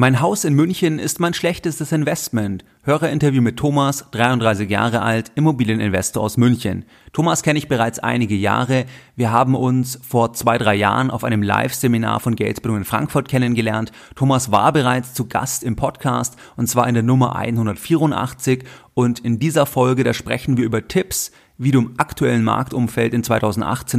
Mein Haus in München ist mein schlechtestes Investment. Hörerinterview mit Thomas, 33 Jahre alt, Immobilieninvestor aus München. Thomas kenne ich bereits einige Jahre. Wir haben uns vor zwei, drei Jahren auf einem Live-Seminar von Geldbildung in Frankfurt kennengelernt. Thomas war bereits zu Gast im Podcast und zwar in der Nummer 184 und in dieser Folge, da sprechen wir über Tipps, wie du im aktuellen Marktumfeld in 2018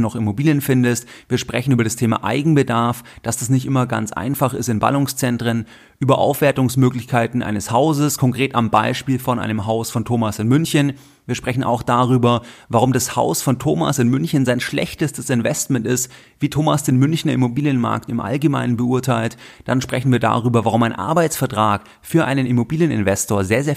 noch Immobilien findest. Wir sprechen über das Thema Eigenbedarf, dass das nicht immer ganz einfach ist in Ballungszentren, über Aufwertungsmöglichkeiten eines Hauses, konkret am Beispiel von einem Haus von Thomas in München. Wir sprechen auch darüber, warum das Haus von Thomas in München sein schlechtestes Investment ist, wie Thomas den Münchner Immobilienmarkt im Allgemeinen beurteilt. Dann sprechen wir darüber, warum ein Arbeitsvertrag für einen Immobilieninvestor sehr, sehr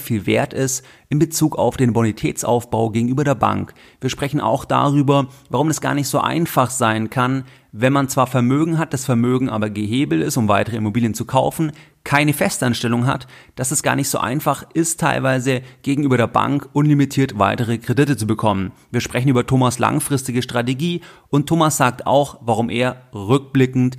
viel wert ist in Bezug auf den Bonitätsaufbau gegenüber der Bank. Wir sprechen auch darüber, warum es gar nicht so einfach sein kann, wenn man zwar Vermögen hat, das Vermögen aber gehebelt ist, um weitere Immobilien zu kaufen, keine Festanstellung hat, dass es gar nicht so einfach ist, teilweise gegenüber der Bank unlimitiert weitere Kredite zu bekommen. Wir sprechen über Thomas langfristige Strategie und Thomas sagt auch, warum er rückblickend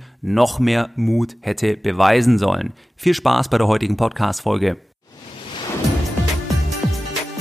noch mehr Mut hätte beweisen sollen. Viel Spaß bei der heutigen Podcast-Folge.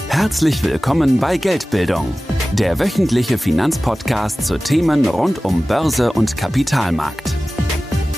Herzlich willkommen bei Geldbildung der wöchentliche Finanzpodcast zu Themen rund um Börse und Kapitalmarkt.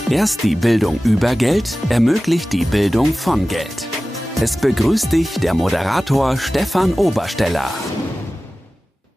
Erst die Bildung über Geld ermöglicht die Bildung von Geld. Es begrüßt dich der Moderator Stefan Obersteller.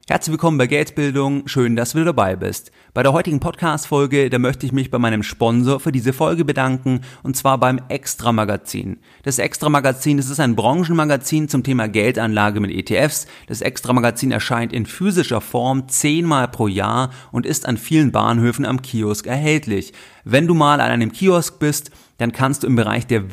Herzlich willkommen bei Geldbildung. Schön, dass du dabei bist. Bei der heutigen Podcast-Folge, da möchte ich mich bei meinem Sponsor für diese Folge bedanken, und zwar beim Extra Magazin. Das Extra Magazin, das ist ein Branchenmagazin zum Thema Geldanlage mit ETFs. Das Extra Magazin erscheint in physischer Form zehnmal pro Jahr und ist an vielen Bahnhöfen am Kiosk erhältlich. Wenn du mal an einem Kiosk bist, dann kannst du im Bereich der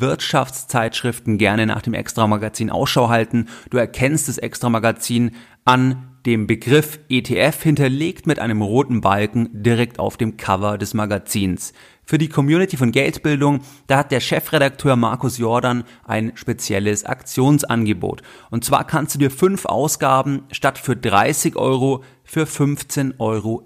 Wirtschaftszeitschriften gerne nach dem Extra Magazin Ausschau halten. Du erkennst das Extra Magazin an dem Begriff ETF hinterlegt mit einem roten Balken direkt auf dem Cover des Magazins. Für die Community von Geldbildung, da hat der Chefredakteur Markus Jordan ein spezielles Aktionsangebot. Und zwar kannst du dir fünf Ausgaben statt für 30 Euro für 15 Euro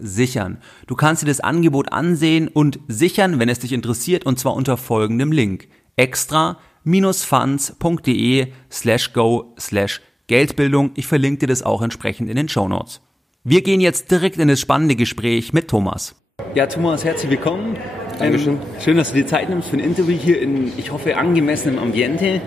sichern. Du kannst dir das Angebot ansehen und sichern, wenn es dich interessiert, und zwar unter folgendem Link. extra-funds.de slash go slash Geldbildung. Ich verlinke dir das auch entsprechend in den Show Notes. Wir gehen jetzt direkt in das spannende Gespräch mit Thomas. Ja, Thomas, herzlich willkommen. Dankeschön. Ähm, schön, dass du dir Zeit nimmst für ein Interview hier in, ich hoffe, angemessenem Ambiente.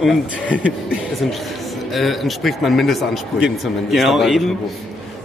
Und es äh, entspricht meinen Mindestansprüchen zumindest. Genau, eben.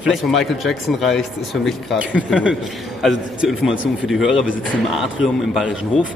Was für Michael Jackson reicht, ist für mich gerade. also zur Information für die Hörer, wir sitzen im Atrium im Bayerischen Hof.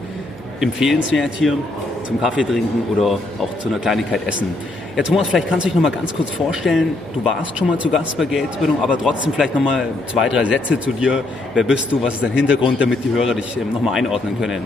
Empfehlenswert hier zum Kaffee trinken oder auch zu einer Kleinigkeit essen. Ja, Thomas, vielleicht kannst du dich noch mal ganz kurz vorstellen. Du warst schon mal zu Gast bei Geldbildung, aber trotzdem vielleicht noch mal zwei, drei Sätze zu dir. Wer bist du? Was ist dein Hintergrund, damit die Hörer dich ähm, noch mal einordnen können?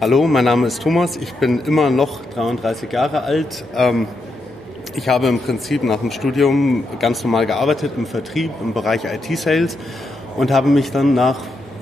Hallo, mein Name ist Thomas. Ich bin immer noch 33 Jahre alt. Ähm, ich habe im Prinzip nach dem Studium ganz normal gearbeitet im Vertrieb, im Bereich IT-Sales und habe mich dann nach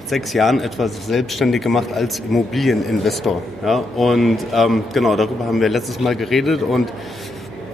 sechs Jahren etwas selbstständig gemacht als Immobilieninvestor. Ja, und ähm, genau, darüber haben wir letztes Mal geredet und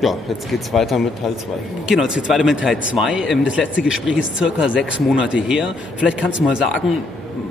ja, jetzt geht es weiter mit Teil 2. Genau, jetzt geht es weiter mit Teil 2. Ähm, das letzte Gespräch ist circa sechs Monate her. Vielleicht kannst du mal sagen,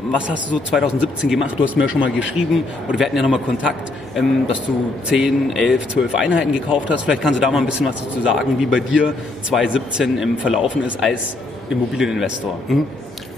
was hast du so 2017 gemacht? Du hast mir schon mal geschrieben, oder wir hatten ja nochmal Kontakt, ähm, dass du 10, 11, 12 Einheiten gekauft hast. Vielleicht kannst du da mal ein bisschen was dazu sagen, wie bei dir 2017 verlaufen ist als Immobilieninvestor. Mhm.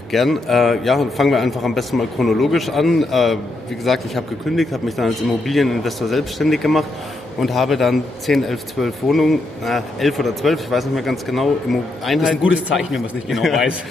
Gern. Äh, ja, fangen wir einfach am besten mal chronologisch an. Äh, wie gesagt, ich habe gekündigt, habe mich dann als Immobilieninvestor selbstständig gemacht und habe dann 10, 11, 12 Wohnungen, na, 11 oder 12, ich weiß nicht mehr ganz genau, Einheiten. Das ist ein gutes Zeichen, wenn man es nicht genau weiß.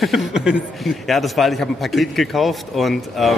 ja, das war, ich habe ein Paket gekauft und ähm,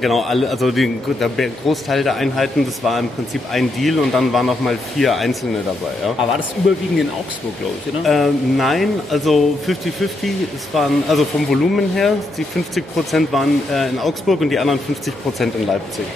genau, alle, also die, der Großteil der Einheiten, das war im Prinzip ein Deal und dann waren noch mal vier einzelne dabei. Ja. Aber war das überwiegend in Augsburg, glaube ich, oder? Äh, nein, also 50-50, es waren, also vom Volumen her, die 50 Prozent waren äh, in Augsburg und die anderen 50 Prozent in Leipzig.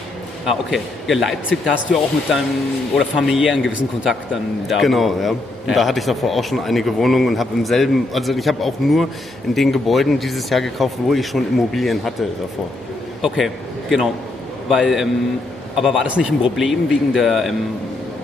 Ah, okay. Ja, Leipzig, da hast du ja auch mit deinem oder familiären gewissen Kontakt dann da. Genau, ja. Und ja. da hatte ich davor auch schon einige Wohnungen und habe im selben, also ich habe auch nur in den Gebäuden dieses Jahr gekauft, wo ich schon Immobilien hatte davor. Okay, genau. Weil, ähm, aber war das nicht ein Problem wegen der ähm,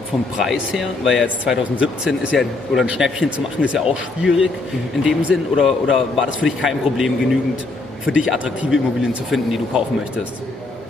vom Preis her? Weil jetzt 2017 ist ja, oder ein Schnäppchen zu machen, ist ja auch schwierig mhm. in dem Sinn. Oder, oder war das für dich kein Problem, genügend für dich attraktive Immobilien zu finden, die du kaufen möchtest?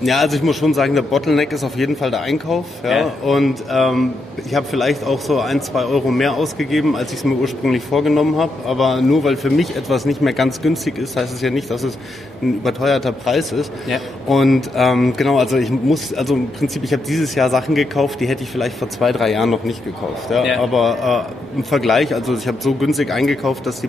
Ja, also ich muss schon sagen, der Bottleneck ist auf jeden Fall der Einkauf. Ja? Und ähm, ich habe vielleicht auch so ein, zwei Euro mehr ausgegeben, als ich es mir ursprünglich vorgenommen habe. Aber nur weil für mich etwas nicht mehr ganz günstig ist, heißt es ja nicht, dass es ein überteuerter Preis ist. Ja. Und ähm, genau, also ich muss, also im Prinzip, ich habe dieses Jahr Sachen gekauft, die hätte ich vielleicht vor zwei, drei Jahren noch nicht gekauft. Ja? ja. Aber äh, im Vergleich, also ich habe so günstig eingekauft, dass die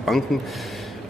Banken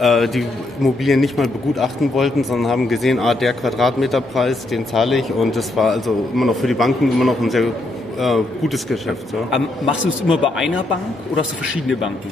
die Immobilien nicht mal begutachten wollten, sondern haben gesehen, ah, der Quadratmeterpreis, den zahle ich und das war also immer noch für die Banken immer noch ein sehr äh, gutes Geschäft. Ja. Ähm, machst du es immer bei einer Bank oder hast du verschiedene Banken?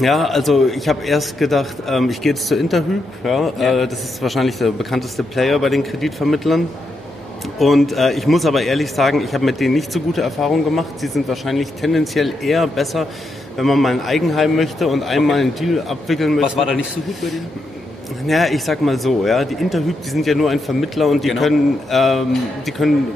Ja, also ich habe erst gedacht, ähm, ich gehe jetzt zur Interhyp. Ja, ja. Äh, das ist wahrscheinlich der bekannteste Player bei den Kreditvermittlern. Und äh, ich muss aber ehrlich sagen, ich habe mit denen nicht so gute Erfahrungen gemacht. Sie sind wahrscheinlich tendenziell eher besser wenn man mal ein Eigenheim möchte und einmal einen Deal abwickeln möchte. Was war da nicht so gut bei denen? Naja, ich sag mal so, ja, die Interhyp, die sind ja nur ein Vermittler und die genau. können, ähm, die können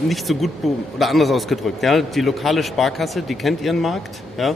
nicht so gut oder anders ausgedrückt, ja, die lokale Sparkasse, die kennt ihren Markt, ja,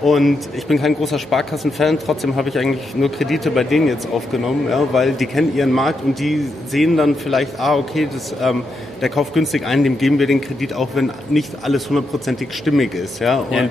und ich bin kein großer Sparkassen-Fan, trotzdem habe ich eigentlich nur Kredite bei denen jetzt aufgenommen, ja, weil die kennen ihren Markt und die sehen dann vielleicht, ah, okay, das, ähm, der kauft günstig ein, dem geben wir den Kredit, auch wenn nicht alles hundertprozentig stimmig ist. Ja. Und ja.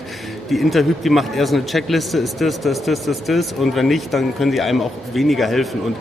die Interhyp, die macht eher so eine Checkliste, ist das, das, das, das, das. Und wenn nicht, dann können die einem auch weniger helfen. Und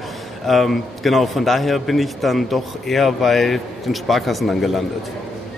ähm, genau, von daher bin ich dann doch eher bei den Sparkassen dann gelandet.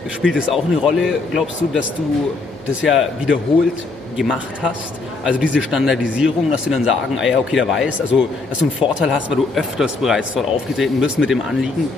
Spielt es auch eine Rolle, glaubst du, dass du das ja wiederholt gemacht hast. Also diese Standardisierung, dass sie dann sagen, ah ja, okay, der weiß, also dass du einen Vorteil hast, weil du öfters bereits dort aufgetreten bist mit dem Anliegen.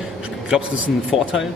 Glaubst du, das ist ein Vorteil?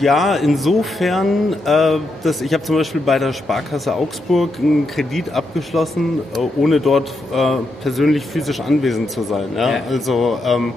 Ja, insofern, äh, dass ich habe zum Beispiel bei der Sparkasse Augsburg einen Kredit abgeschlossen, äh, ohne dort äh, persönlich physisch anwesend zu sein. Ja? ja. Also ähm,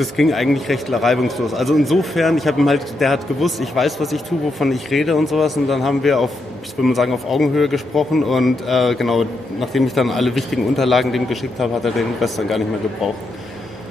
das ging eigentlich recht reibungslos. Also insofern, ich habe ihm halt, der hat gewusst, ich weiß, was ich tue, wovon ich rede und sowas. Und dann haben wir auf, ich würde mal sagen, auf Augenhöhe gesprochen. Und äh, genau, nachdem ich dann alle wichtigen Unterlagen dem geschickt habe, hat er den Rest dann gar nicht mehr gebraucht.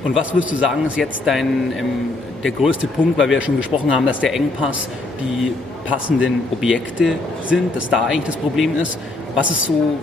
Und was würdest du sagen, ist jetzt dein, ähm, der größte Punkt, weil wir ja schon gesprochen haben, dass der Engpass die passenden Objekte sind, dass da eigentlich das Problem ist. Was ist so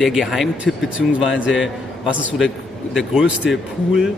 der Geheimtipp, beziehungsweise was ist so der, der größte Pool,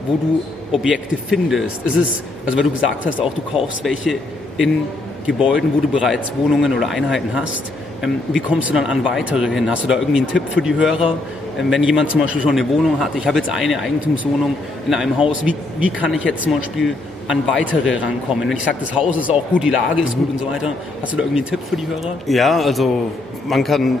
wo du Objekte findest. Ist es, also weil du gesagt hast, auch du kaufst welche in Gebäuden, wo du bereits Wohnungen oder Einheiten hast. Ähm, wie kommst du dann an weitere hin? Hast du da irgendwie einen Tipp für die Hörer? Ähm, wenn jemand zum Beispiel schon eine Wohnung hat, ich habe jetzt eine Eigentumswohnung in einem Haus, wie, wie kann ich jetzt zum Beispiel an weitere rankommen? Wenn ich sage, das Haus ist auch gut, die Lage ist mhm. gut und so weiter, hast du da irgendwie einen Tipp für die Hörer? Ja, also man kann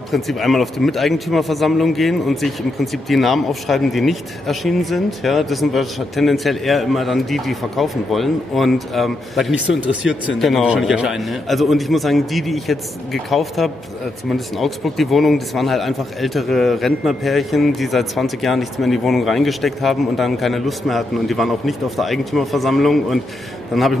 Prinzip einmal auf die Miteigentümerversammlung gehen und sich im Prinzip die Namen aufschreiben, die nicht erschienen sind. Ja, das sind tendenziell eher immer dann die, die verkaufen wollen. Und, ähm, Weil die nicht so interessiert sind, genau, nicht ja. erscheinen. Ne? Also und ich muss sagen, die, die ich jetzt gekauft habe, äh, zumindest in Augsburg die Wohnung, das waren halt einfach ältere Rentnerpärchen, die seit 20 Jahren nichts mehr in die Wohnung reingesteckt haben und dann keine Lust mehr hatten. Und die waren auch nicht auf der Eigentümerversammlung. Und dann habe ich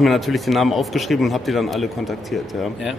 mir natürlich die Namen aufgeschrieben und habe die dann alle kontaktiert. Ja. ja.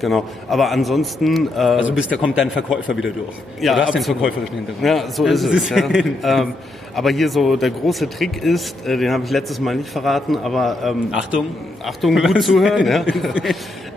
Genau. Aber ansonsten. Äh, also bis da kommt dein Verkäufer wieder durch. Ja, du hast den verkäuferischen Hintergrund. Ja, so ist es. Ja. ähm, aber hier so der große Trick ist, äh, den habe ich letztes Mal nicht verraten, aber ähm, Achtung, Achtung, gut zuhören. ja.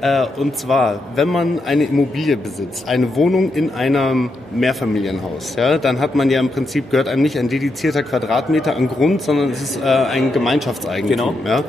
Äh, und zwar, wenn man eine Immobilie besitzt, eine Wohnung in einem Mehrfamilienhaus, ja, dann hat man ja im Prinzip gehört einem nicht ein dedizierter Quadratmeter an Grund, sondern es ist äh, ein Gemeinschaftseigentum. Genau. Ja.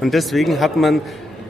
Und deswegen hat man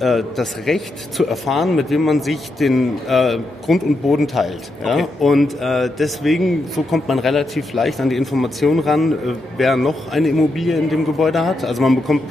äh, das Recht zu erfahren, mit wem man sich den äh, Grund und Boden teilt. Ja? Okay. Und äh, deswegen, so kommt man relativ leicht an die Information ran, äh, wer noch eine Immobilie in dem Gebäude hat. Also man bekommt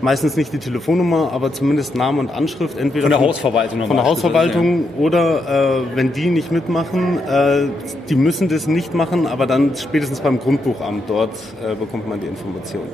meistens nicht die Telefonnummer, aber zumindest Name und Anschrift. Entweder von der Hausverwaltung. Von der Hausverwaltung ja. oder äh, wenn die nicht mitmachen, äh, die müssen das nicht machen, aber dann spätestens beim Grundbuchamt dort äh, bekommt man die Information.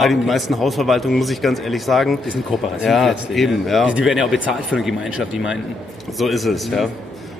Aber die meisten Hausverwaltungen, muss ich ganz ehrlich sagen. Die sind kooperativ ja. Eben, ja. Die, die, werden ja auch bezahlt von der Gemeinschaft, die meinten. So ist es, mhm. ja.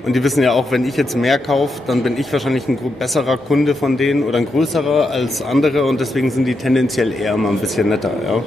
Und die wissen ja auch, wenn ich jetzt mehr kaufe, dann bin ich wahrscheinlich ein besserer Kunde von denen oder ein größerer als andere und deswegen sind die tendenziell eher mal ein bisschen netter, ja.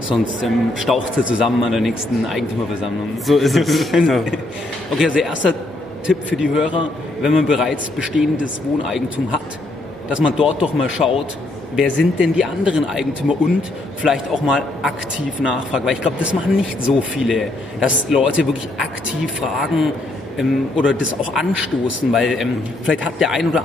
Sonst ähm, staucht sie zusammen an der nächsten Eigentümerversammlung. So ist es. okay, also erster Tipp für die Hörer, wenn man bereits bestehendes Wohneigentum hat, dass man dort doch mal schaut, wer sind denn die anderen Eigentümer und vielleicht auch mal aktiv nachfragen, weil ich glaube, das machen nicht so viele, dass Leute wirklich aktiv fragen ähm, oder das auch anstoßen, weil ähm, vielleicht hat der ein oder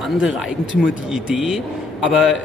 andere Eigentümer die Idee, aber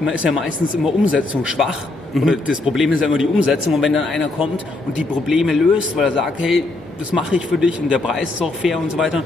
man ist ja meistens immer umsetzungsschwach Mhm. Das Problem ist ja immer die Umsetzung. Und wenn dann einer kommt und die Probleme löst, weil er sagt, hey, das mache ich für dich und der Preis ist auch fair und so weiter,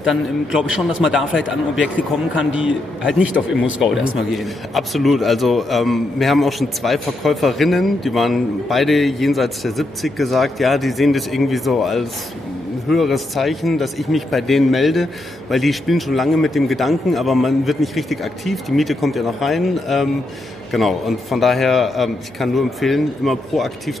dann ähm, glaube ich schon, dass man da vielleicht an Objekte kommen kann, die halt nicht auf Immo-Scout mhm. erstmal gehen. Absolut. Also ähm, wir haben auch schon zwei Verkäuferinnen, die waren beide jenseits der 70 gesagt, ja, die sehen das irgendwie so als ein höheres Zeichen, dass ich mich bei denen melde, weil die spielen schon lange mit dem Gedanken, aber man wird nicht richtig aktiv. Die Miete kommt ja noch rein. Ähm, genau. Und von daher, ähm, ich kann nur empfehlen, immer proaktiv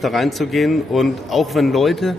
da reinzugehen. Und auch wenn Leute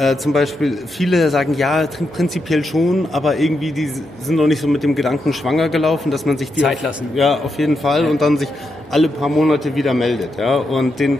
äh, zum Beispiel, viele sagen, ja, prinzipiell schon, aber irgendwie die sind noch nicht so mit dem Gedanken schwanger gelaufen, dass man sich die Zeit auf, lassen. Ja, auf jeden Fall ja. und dann sich alle paar Monate wieder meldet. Ja, und den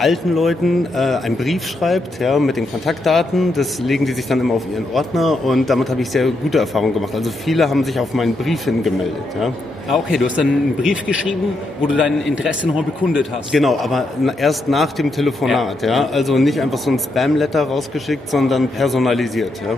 alten Leuten äh, einen Brief schreibt, ja, mit den Kontaktdaten. Das legen die sich dann immer auf ihren Ordner und damit habe ich sehr gute Erfahrungen gemacht. Also viele haben sich auf meinen Brief hingemeldet, ja. Ah, okay, du hast dann einen Brief geschrieben, wo du dein Interesse nochmal bekundet hast. Genau, aber erst nach dem Telefonat, ja. ja? Also nicht einfach so ein Spam-Letter rausgeschickt, sondern personalisiert, ja.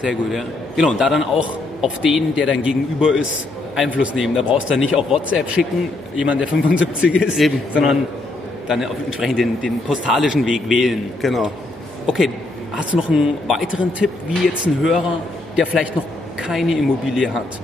Sehr gut, ja. Genau, und da dann auch auf den, der dein Gegenüber ist, Einfluss nehmen. Da brauchst du dann nicht auf WhatsApp schicken, jemand, der 75 ist, Eben. sondern dann entsprechend den, den postalischen Weg wählen. Genau. Okay, hast du noch einen weiteren Tipp, wie jetzt ein Hörer, der vielleicht noch keine Immobilie hat?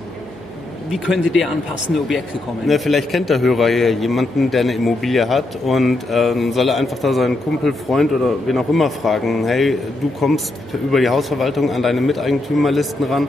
Wie könnte der an passende Objekte kommen? Na, vielleicht kennt der Hörer ja jemanden, der eine Immobilie hat und ähm, soll er einfach da seinen Kumpel, Freund oder wen auch immer fragen, hey, du kommst über die Hausverwaltung an deine Miteigentümerlisten ran,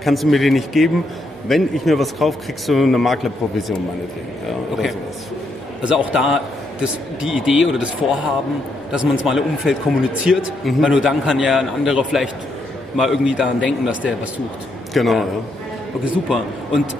kannst du mir die nicht geben? Wenn ich mir was kaufe, kriegst du eine Maklerprovision meinetwegen. Ja, okay. Sowas. Also auch da das, die Idee oder das Vorhaben, dass man es mal im Umfeld kommuniziert, mhm. weil nur dann kann ja ein anderer vielleicht mal irgendwie daran denken, dass der was sucht. Genau, ja. Okay, super. Und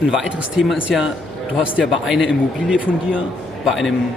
ein weiteres Thema ist ja, du hast ja bei einer Immobilie von dir, bei einem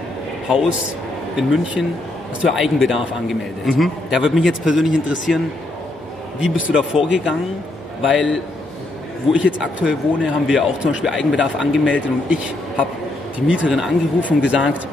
Haus in München, hast du ja Eigenbedarf angemeldet. Mhm. Da würde mich jetzt persönlich interessieren, wie bist du da vorgegangen? Weil wo ich jetzt aktuell wohne, haben wir auch zum Beispiel Eigenbedarf angemeldet und ich habe die Mieterin angerufen und gesagt,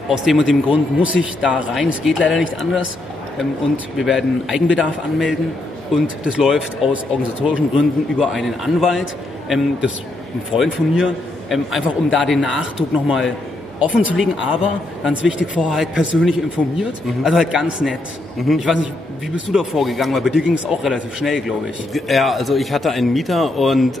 aus dem und dem Grund muss ich da rein, es geht leider nicht anders ähm, und wir werden Eigenbedarf anmelden und das läuft aus organisatorischen Gründen über einen Anwalt, ähm, das ist ein Freund von mir, ähm, einfach um da den Nachdruck nochmal offen zu legen, aber ganz wichtig, vorher halt persönlich informiert, mhm. also halt ganz nett. Mhm. Ich weiß nicht, wie bist du da vorgegangen, weil bei dir ging es auch relativ schnell, glaube ich. Ja, also ich hatte einen Mieter und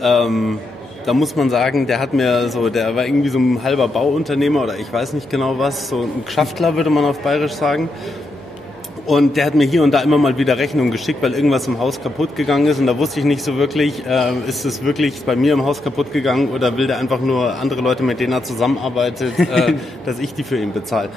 ähm, da muss man sagen, der hat mir so, der war irgendwie so ein halber Bauunternehmer oder ich weiß nicht genau was, so ein Geschäftler würde man auf Bayerisch sagen. Und der hat mir hier und da immer mal wieder Rechnungen geschickt, weil irgendwas im Haus kaputt gegangen ist. Und da wusste ich nicht so wirklich, äh, ist es wirklich bei mir im Haus kaputt gegangen oder will der einfach nur andere Leute, mit denen er zusammenarbeitet, äh, dass ich die für ihn bezahle.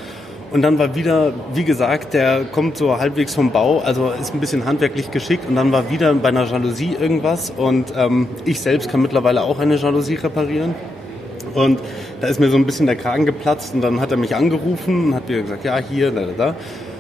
Und dann war wieder, wie gesagt, der kommt so halbwegs vom Bau, also ist ein bisschen handwerklich geschickt. Und dann war wieder bei einer Jalousie irgendwas. Und ähm, ich selbst kann mittlerweile auch eine Jalousie reparieren. Und da ist mir so ein bisschen der Kragen geplatzt. Und dann hat er mich angerufen und hat mir gesagt, ja, hier, da, da, da.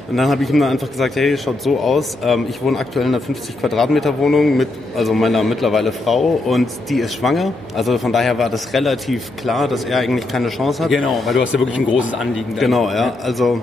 Und dann habe ich ihm dann einfach gesagt, hey, schaut so aus. Ähm, ich wohne aktuell in einer 50 Quadratmeter Wohnung mit also meiner mittlerweile Frau und die ist schwanger. Also von daher war das relativ klar, dass er eigentlich keine Chance hat. Genau, weil du hast ja wirklich ein großes Anliegen. Dann. Genau, ja. Also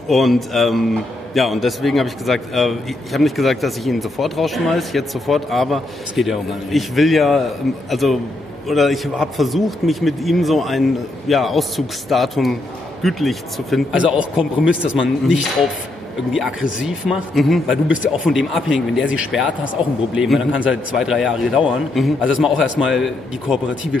und ähm, ja, und deswegen habe ich gesagt, äh, ich, ich habe nicht gesagt, dass ich ihn sofort rausschmeiße, jetzt sofort, aber das geht ja gar nicht. Ich will ja, ähm, also oder ich habe versucht, mich mit ihm so ein ja, Auszugsdatum gütlich zu finden. Also auch Kompromiss, dass man mhm. nicht auf irgendwie aggressiv macht, mhm. weil du bist ja auch von dem abhängig. Wenn der sie sperrt, hast du auch ein Problem, weil dann mhm. kann es halt zwei, drei Jahre dauern. Mhm. Also dass man auch erstmal die kooperative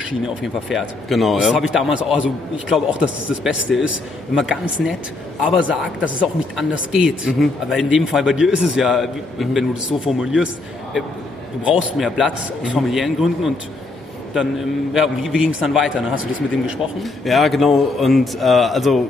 Schiene auf jeden Fall fährt. Genau. Das ja. habe ich damals auch, also ich glaube auch, dass das das Beste ist, wenn man ganz nett, aber sagt, dass es auch nicht anders geht. Mhm. Aber in dem Fall bei dir ist es ja, wenn du das so formulierst, äh, du brauchst mehr Platz aus familiären Gründen und dann, ähm, ja, wie, wie ging es dann weiter? Dann hast du das mit ihm gesprochen? Ja, genau. Und äh, also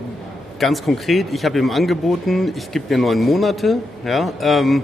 ganz konkret, ich habe ihm angeboten, ich gebe dir neun Monate, ja, ähm,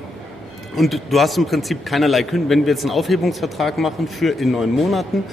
und du hast im Prinzip keinerlei Kündigung. Wenn wir jetzt einen Aufhebungsvertrag machen für in neun Monaten,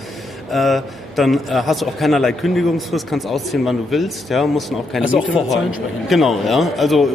äh, dann äh, hast du auch keinerlei Kündigungsfrist, kannst ausziehen, wann du willst, ja, musst dann auch keine also Miete auch vorher entsprechend. Genau, ja. Also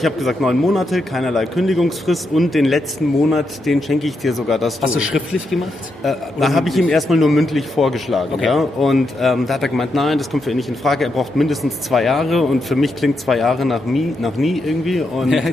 ich habe gesagt neun Monate, keinerlei Kündigungsfrist und den letzten Monat, den schenke ich dir sogar. Dass Hast du, du schriftlich gemacht? Äh, da habe ich ihm erstmal nur mündlich vorgeschlagen. Okay. Ja? Und ähm, da hat er gemeint, nein, das kommt für ihn nicht in Frage. Er braucht mindestens zwei Jahre und für mich klingt zwei Jahre nach, nie, nach nie irgendwie. Und äh,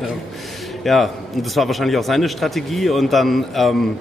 ja, und das war wahrscheinlich auch seine Strategie. Und dann ähm,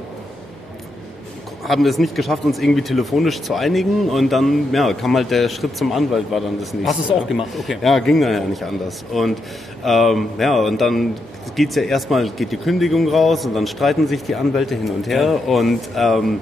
haben wir es nicht geschafft, uns irgendwie telefonisch zu einigen und dann ja, kam halt der Schritt zum Anwalt, war dann das nächste. Hast du es auch gemacht? Okay. Ja, ging dann ja nicht anders. Und ähm, ja, und dann geht's ja erstmal, geht die Kündigung raus und dann streiten sich die Anwälte hin und her ja. und ähm,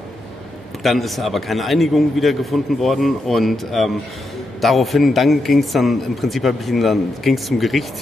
dann ist aber keine Einigung wieder gefunden worden und ähm, daraufhin, dann ging es dann, im Prinzip habe ich ihn dann, ging es zum Gericht.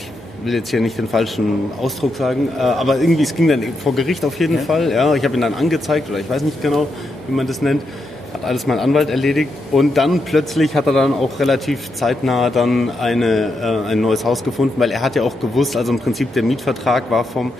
Ich will jetzt hier nicht den falschen Ausdruck sagen, äh, aber irgendwie, es ging dann vor Gericht auf jeden ja. Fall. Ja, ich habe ihn dann angezeigt oder ich weiß nicht genau, wie man das nennt. Hat alles mein Anwalt erledigt und dann plötzlich hat er dann auch relativ zeitnah dann eine, äh, ein neues Haus gefunden, weil er hat ja auch gewusst, also im Prinzip der Mietvertrag war vom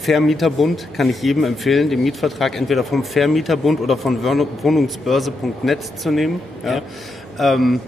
Vermieterbund kann ich jedem empfehlen, den Mietvertrag entweder vom Vermieterbund oder von Wohnungsbörse.net zu nehmen. Ja. ja. Ähm,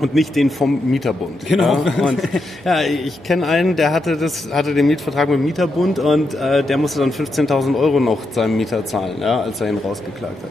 und nicht den vom Mieterbund. Genau. Ja, und ja, ich kenne einen, der hatte das, hatte den Mietvertrag mit dem Mieterbund und äh, der musste dann 15.000 Euro noch seinem Mieter zahlen, ja, als er ihn rausgeklagt hat.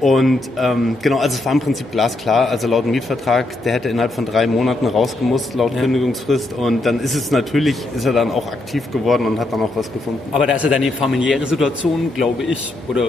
Und ähm, genau, also es war im Prinzip glasklar. Also laut Mietvertrag, der hätte innerhalb von drei Monaten rausgemusst, laut ja. Kündigungsfrist. Und dann ist es natürlich, ist er dann auch aktiv geworden und hat dann auch was gefunden. Aber da ist ja deine familiäre Situation, glaube ich, oder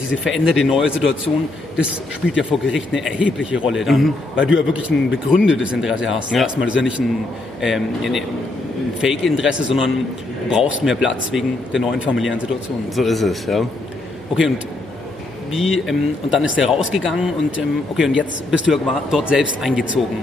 diese veränderte neue Situation, das spielt ja vor Gericht eine erhebliche Rolle dann, mhm. weil du ja wirklich ein begründetes Interesse hast. Ja. Erstmal das ist ja nicht ein, ähm, ein Fake-Interesse, sondern du brauchst mehr Platz wegen der neuen familiären Situation. So ist es, ja. Okay, und wie, ähm, und dann ist er rausgegangen und ähm, okay, und jetzt bist du ja dort selbst eingezogen.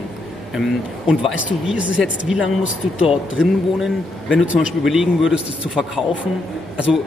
Ähm, und weißt du, wie ist es jetzt, wie lange musst du dort drin wohnen, wenn du zum Beispiel überlegen würdest, es zu verkaufen? Also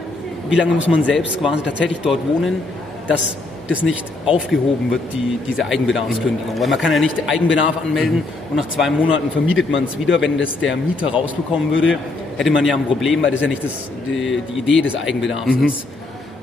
wie lange muss man selbst quasi tatsächlich dort wohnen, dass das nicht aufgehoben wird, die, diese Eigenbedarfskündigung. Mhm. Weil man kann ja nicht Eigenbedarf anmelden mhm. und nach zwei Monaten vermietet man es wieder. Wenn das der Mieter rausbekommen würde, hätte man ja ein Problem, weil das ja nicht das, die, die Idee des Eigenbedarfs mhm. ist.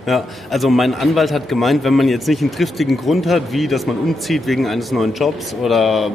Ja, also mein Anwalt hat gemeint, wenn man jetzt nicht einen triftigen Grund hat, wie dass man umzieht wegen eines neuen Jobs oder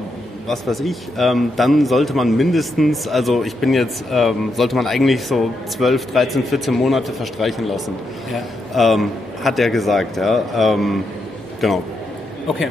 was weiß ich, ähm, dann sollte man mindestens, also ich bin jetzt, ähm, sollte man eigentlich so 12, 13, 14 Monate verstreichen lassen. Ja. Ähm, hat er gesagt, ja. Ähm, genau. Okay.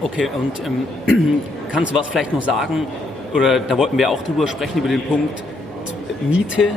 Okay, und ähm, kannst du was vielleicht noch sagen, oder da wollten wir auch drüber sprechen, über den Punkt Miete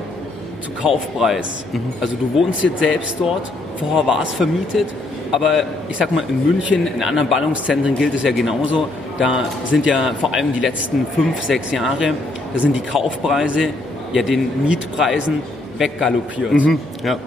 zu Kaufpreis. Mhm. Also du wohnst jetzt selbst dort, vorher war es vermietet, aber ich sag mal, in München, in anderen Ballungszentren gilt es ja genauso. Da sind ja vor allem die letzten fünf, sechs Jahre, da sind die Kaufpreise ja den Mietpreisen weggaloppiert. Mhm, ja.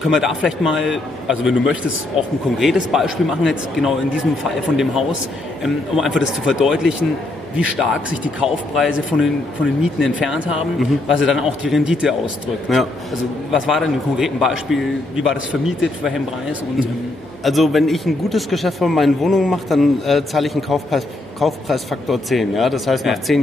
Können wir da vielleicht mal, also wenn du möchtest, auch ein konkretes Beispiel machen, jetzt genau in diesem Fall von dem Haus, ähm, um einfach das zu verdeutlichen, wie stark sich die Kaufpreise von den, von den Mieten entfernt haben, mhm. was ja dann auch die Rendite ausdrückt. Ja. Also was war denn im konkreten Beispiel, wie war das vermietet, für welchen Preis? Und, mhm. Also wenn ich ein gutes Geschäft von meinen Wohnungen mache, dann äh, zahle ich einen Kaufpreis, Kaufpreisfaktor 10. Ja? Das heißt, nach ja. 10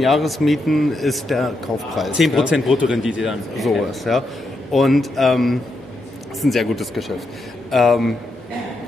Jahresmieten ist der Kaufpreis. 10% ja? Bruttorendite dann. Sowas, ja. Und ähm, das ist ein sehr gutes Geschäft. Ähm,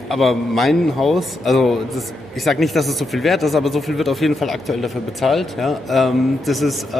aber mein Haus, also das, ich sage nicht, dass es so viel wert ist, aber so viel wird auf jeden Fall aktuell dafür bezahlt. Ja? Ähm, das ist, äh,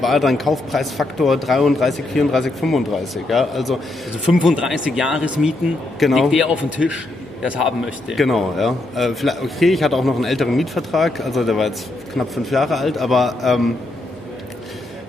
war dann Kaufpreisfaktor 33, 34, 35. Ja? Also, also 35 Jahresmieten genau. legt der auf den Tisch, der es haben möchte. Genau, ja. Äh, okay, ich hatte auch noch einen älteren Mietvertrag, also der war jetzt knapp fünf Jahre alt, aber ähm,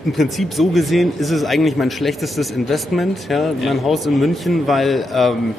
im Prinzip so gesehen ist es eigentlich mein schlechtestes Investment, ja, ja. mein Haus in München, weil ähm,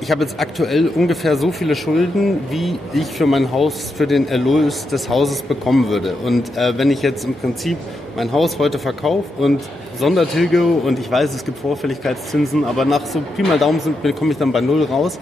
ich habe jetzt aktuell ungefähr so viele Schulden, wie ich für mein Haus, für den Erlös des Hauses bekommen würde. Und äh, wenn ich jetzt im Prinzip mein Haus heute verkaufe und Sondertilge und ich weiß, es gibt Vorfälligkeitszinsen, aber nach so Pi mal Daumen sind, komme ich dann bei Null raus,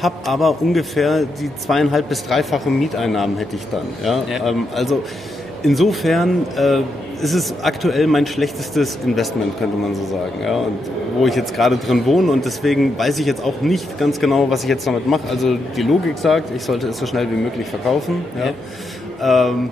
habe aber ungefähr die zweieinhalb bis dreifache Mieteinnahmen hätte ich dann. Ja? ja. Ähm, also insofern äh, ist es aktuell mein schlechtestes Investment, könnte man so sagen. Ja, und wo ich jetzt gerade drin wohne und deswegen weiß ich jetzt auch nicht ganz genau, was ich jetzt damit mache. Also die Logik sagt, ich sollte es so schnell wie möglich verkaufen. Ja. ja. Ähm,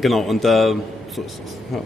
genau, und äh, so ist es. Ja.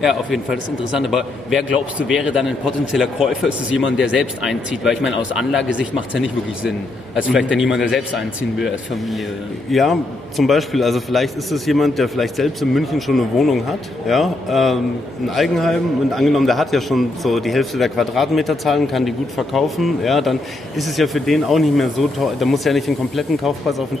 Ja, auf jeden Fall, das ist interessant. Aber wer glaubst du, wäre dann ein potenzieller Käufer? Ist es jemand, der selbst einzieht? Weil ich meine, aus Anlagesicht macht es ja nicht wirklich Sinn. Also vielleicht mhm. dann jemand, der selbst einziehen will als Familie. Ja, zum Beispiel. Also vielleicht ist es jemand, der vielleicht selbst in München schon eine Wohnung hat, ja, ähm, ein Eigenheim. Und angenommen, der hat ja schon so die Hälfte der Quadratmeterzahlen, kann die gut verkaufen. Ja, dann ist es ja für den auch nicht mehr so teuer. Da muss ja nicht den kompletten Kaufpreis auf den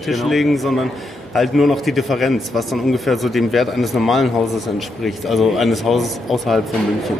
Tisch genau. legen, sondern halt nur noch die Differenz, was dann ungefähr so dem Wert eines normalen Hauses entspricht, also eines Hauses außerhalb von München.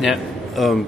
Ja. ja. Ähm,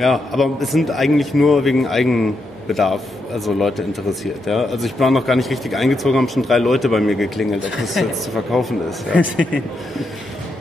Ja, aber es sind eigentlich nur wegen Eigenbedarf, also Leute interessiert. Ja? Also ich war noch gar nicht richtig eingezogen, haben schon drei Leute bei mir geklingelt, ob das jetzt zu verkaufen ist. Ja.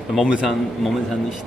momentan, momentan nicht.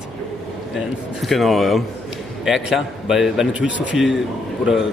Genau, ja. Ja, klar, weil, weil natürlich so viel, oder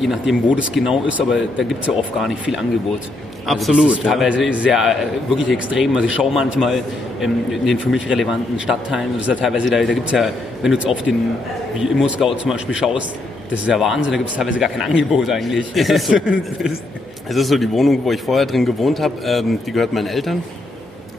je nachdem, wo das genau ist, aber da gibt es ja oft gar nicht viel Angebot. Also Absolut. Ist, teilweise ist es ja äh, wirklich extrem. Also ich schaue manchmal ähm, in den für mich relevanten Stadtteilen, das ist ja teilweise, da, da gibt es ja, wenn du jetzt auf den, wie Immo-Scout zum Beispiel schaust, das ist ja Wahnsinn, da gibt es teilweise gar kein Angebot eigentlich. Es ist so, es ist so die Wohnung, wo ich vorher drin gewohnt habe, ähm, die gehört meinen Eltern.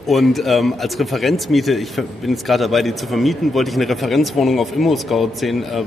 Und ähm, als Referenzmiete, ich bin jetzt gerade dabei, die zu vermieten, wollte ich eine Referenzwohnung auf Immo-Scout sehen, äh,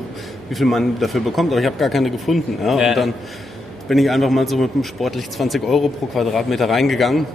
wie viel man dafür bekommt, aber ich habe gar keine gefunden. Ja? Ja. Und dann bin ich einfach mal so mit einem sportlich 20 Euro pro Quadratmeter reingegangen.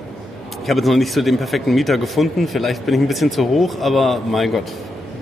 Ich habe jetzt noch nicht so den perfekten Mieter gefunden. Vielleicht bin ich ein bisschen zu hoch, aber mein Gott,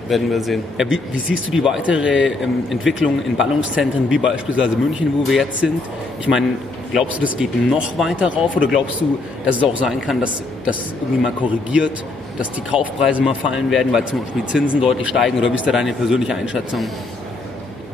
werden wir sehen. Ja, wie, wie, siehst du die weitere ähm, Entwicklung in Ballungszentren wie beispielsweise München, wo wir jetzt sind? Ich meine, glaubst du, das geht noch weiter rauf oder glaubst du, dass es auch sein kann, dass das irgendwie mal korrigiert, dass die Kaufpreise mal fallen werden, weil zum Beispiel Zinsen deutlich steigen oder wie ist da deine persönliche Einschätzung?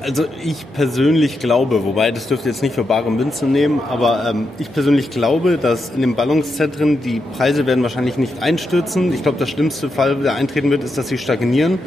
Also ich persönlich glaube, wobei das dürfte jetzt nicht für bare Münzen nehmen, aber ähm, ich persönlich glaube, dass in den Ballungszentren die Preise werden wahrscheinlich nicht einstürzen. Ich glaube, der schlimmste Fall, der eintreten wird, ist, dass sie stagnieren.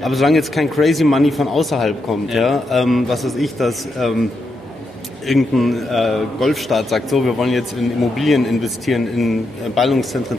Aber solange jetzt kein Crazy Money von außerhalb kommt, ja, ja ähm, was weiß ich, dass ähm, irgendein äh, Golfstaat sagt, so, wir wollen jetzt in Immobilien investieren, in äh, Ballungszentren.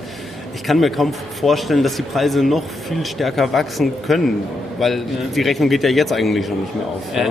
Ich kann mir kaum vorstellen, dass die Preise noch viel stärker wachsen können weil ja. die Rechnung geht ja jetzt eigentlich schon nicht mehr auf. Ja. Ja.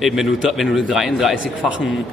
Eben, wenn du, wenn du 33-fachen,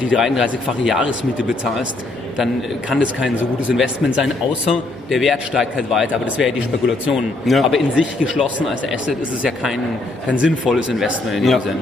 die 33-fache Jahresmiete bezahlst, dann kann das kein so gutes Investment sein, außer der Wert steigt halt weiter. Aber das wäre ja die Spekulation. Aber in sich geschlossen als Asset ist es ja kein, kein sinnvolles Investment in dem. Sinne.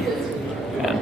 Ja.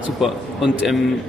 Super. Und ähm,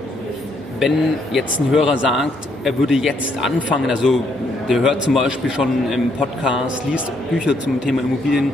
wenn jetzt ein Hörer sagt, er würde jetzt anfangen, also der hört zum Beispiel schon im Podcast, liest Bücher zum Thema Immobilien,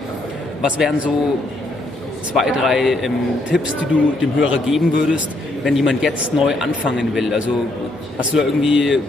was wären so zwei, drei ähm, Tipps, die du dem Hörer geben würdest, wenn jemand jetzt neu anfangen will? Also hast du da irgendwie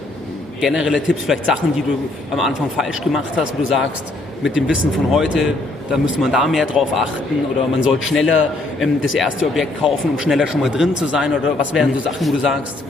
generelle Tipps, vielleicht Sachen, die du am Anfang falsch gemacht hast, wo du sagst, mit dem Wissen von heute, da müsste man da mehr drauf achten oder man sollte schneller ähm, das erste Objekt kaufen, um schneller schon mal drin zu sein oder was wären so Sachen, wo du sagst,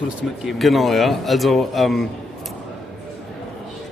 würdest du mitgeben? Genau, ja. Also ähm,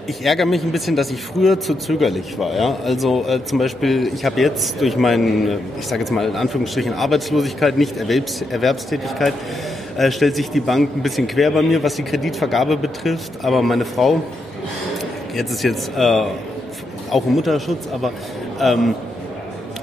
ich ärgere mich ein bisschen, dass ich früher zu zögerlich war. Ja? Also äh, zum Beispiel, ich habe jetzt durch meine, ich sage jetzt mal in Anführungsstrichen Arbeitslosigkeit, nicht Erwerbs Erwerbstätigkeit, äh, stellt sich die Bank ein bisschen quer bei mir, was die Kreditvergabe betrifft. Aber meine Frau, jetzt ist jetzt äh, auch im Mutterschutz, aber ähm,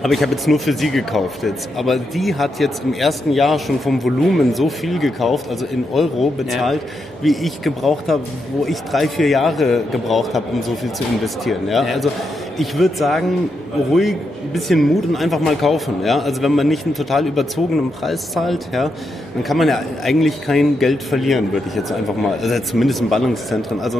aber ich habe jetzt nur für sie gekauft jetzt. Aber die hat jetzt im ersten Jahr schon vom Volumen so viel gekauft, also in Euro bezahlt, ja. wie ich gebraucht habe, wo ich drei, vier Jahre gebraucht habe, um so viel zu investieren. Ja? ja. Also ich würde sagen, ruhig ein bisschen Mut und einfach mal kaufen. Ja? Also wenn man nicht einen total überzogenen Preis zahlt, ja, dann kann man ja eigentlich kein Geld verlieren, würde ich jetzt einfach mal, also zumindest in Ballungszentren. Also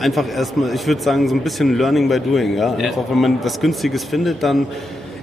einfach erstmal, ich würde sagen, so ein bisschen Learning by Doing. Ja? Einfach, wenn man was Günstiges findet, dann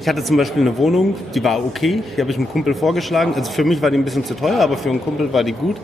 hatte zum Beispiel eine Wohnung, die war okay, die habe ich einem Kumpel vorgeschlagen. Also für mich war die ein bisschen zu teuer, aber für einen Kumpel war die gut.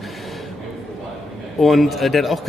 Und äh, der hat auch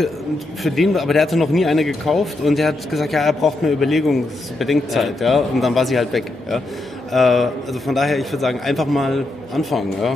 für den, aber der hatte noch nie eine gekauft und der hat gesagt, ja, er braucht eine Überlegungsbedenkzeit, ja. und dann war sie halt weg. Ja. Äh, also von daher, ich würde sagen, einfach mal anfangen, ja.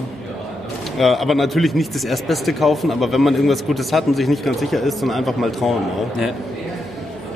Äh, aber natürlich nicht das Erstbeste kaufen, aber wenn man irgendwas Gutes hat und sich nicht ganz sicher ist, dann einfach mal trauen. Ja. ja.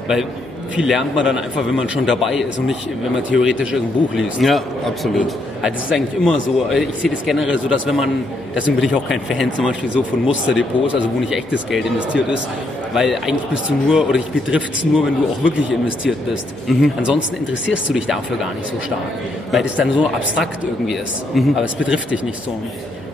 Weil viel lernt man dann einfach, wenn man schon dabei ist und nicht, wenn man theoretisch irgendein Buch liest. Ja, absolut. Also das ist eigentlich immer so. Ich sehe das generell so, dass wenn man, deswegen bin ich auch kein Fan zum Beispiel so von Musterdepots, also wo nicht echtes Geld investiert ist, weil eigentlich bist du nur, oder dich betrifft es nur, wenn du auch wirklich investiert bist. Mhm. Ansonsten interessierst du dich dafür gar nicht so stark, weil das dann so abstrakt irgendwie ist. Mhm. Aber es betrifft dich nicht so.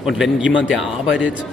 Und wenn jemand, der arbeitet,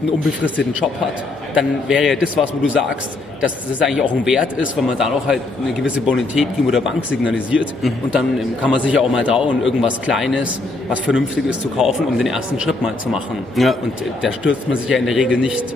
einen unbefristeten Job hat, dann wäre ja das was, wo du sagst, dass das eigentlich auch ein Wert ist, weil man da noch halt eine gewisse Bonität gegenüber der Bank signalisiert. Mhm. Und dann kann man sich ja auch mal trauen, irgendwas Kleines, was vernünftig ist, zu kaufen, um den ersten Schritt mal zu machen. Ja. Und äh, da stürzt man sich ja in der Regel nicht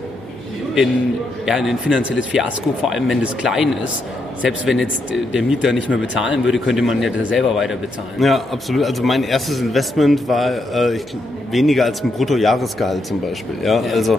in, ja, in ein finanzielles Fiasko, vor allem wenn das klein ist. Selbst wenn jetzt der Mieter nicht mehr bezahlen würde, könnte man ja selber weiter bezahlen. Ja, absolut. Also mein erstes Investment war äh, ich, weniger als ein Bruttojahresgehalt zum Beispiel. Ja? ja? Also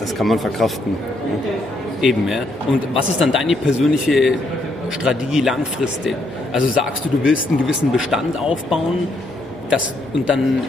das kann man verkraften. Ja. Eben, ja. Und was ist dann deine persönliche Strategie langfristig? Also sagst du, du willst einen gewissen Bestand aufbauen das, und dann,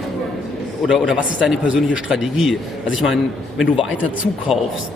oder, oder was ist deine persönliche Strategie? Also ich meine, wenn du weiter zukaufst,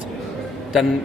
dann,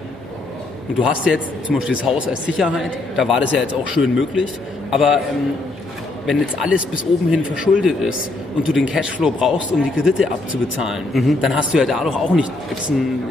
und du hast jetzt zum Beispiel das Haus als Sicherheit, da war das ja jetzt auch schön möglich, aber ähm, wenn jetzt alles bis oben hin verschuldet ist und du den Cashflow brauchst, um die Kredite abzubezahlen, mhm. dann hast du ja dadurch auch nicht ein,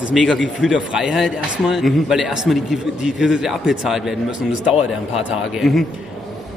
das mega Gefühl der Freiheit erstmal, mhm. weil erstmal die, die Kredite abbezahlt werden müssen und das dauert ja ein paar Tage. Mhm.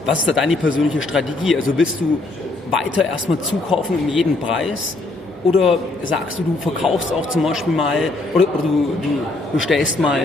Was ist da deine persönliche Strategie? Also willst du weiter erstmal zukaufen um jeden Preis? Oder sagst du, du verkaufst auch zum Beispiel mal, oder, oder du, du, du stellst mal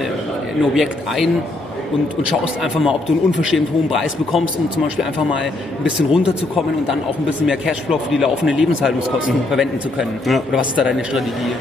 ein Objekt ein und, und schaust einfach mal, ob du einen unverschämt hohen Preis bekommst, um zum Beispiel einfach mal ein bisschen runterzukommen und dann auch ein bisschen mehr Cashflow für die laufenden Lebenshaltungskosten mhm. verwenden zu können. Ja. Oder was ist da deine Strategie?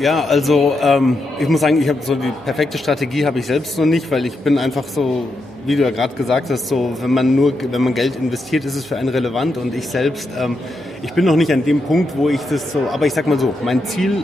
Ja, also ähm, ich muss sagen, ich habe so die perfekte Strategie habe ich selbst noch nicht, weil ich bin einfach so, wie du ja gerade gesagt hast, so wenn man nur, wenn man Geld investiert, ist es für einen relevant und ich selbst, ähm, ich bin noch nicht an dem Punkt, wo ich das so, aber ich sag mal so, mein Ziel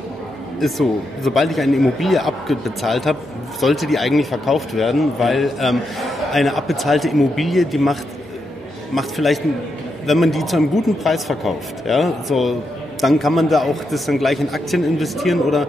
ist so, sobald ich eine Immobilie abbezahlt habe, sollte die eigentlich verkauft werden, weil ähm, eine abbezahlte Immobilie, die macht, macht vielleicht, wenn man die zu einem guten Preis verkauft, ja, so, dann kann man da auch das dann gleich in Aktien investieren oder,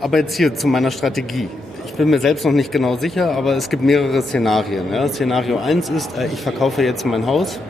aber jetzt hier zu meiner Strategie. Ich bin mir selbst noch nicht genau sicher, aber es gibt mehrere Szenarien. Ja. Szenario 1 ist, äh, ich verkaufe jetzt mein Haus,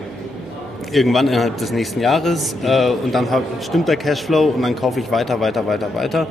irgendwann innerhalb des nächsten Jahres äh, und dann hab, stimmt der Cashflow und dann kaufe ich weiter, weiter, weiter, weiter.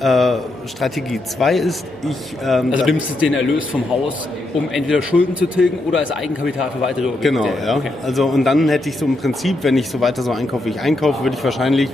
Äh, Strategie 2 ist, ich... Ähm, also nimmst du den Erlös vom Haus, um entweder Schulden zu tilgen oder als Eigenkapital für weitere Objekte? Genau, ja. Okay. Also und dann hätte ich so im Prinzip, wenn ich so weiter so einkaufe, wie ich einkaufe, würde ich wahrscheinlich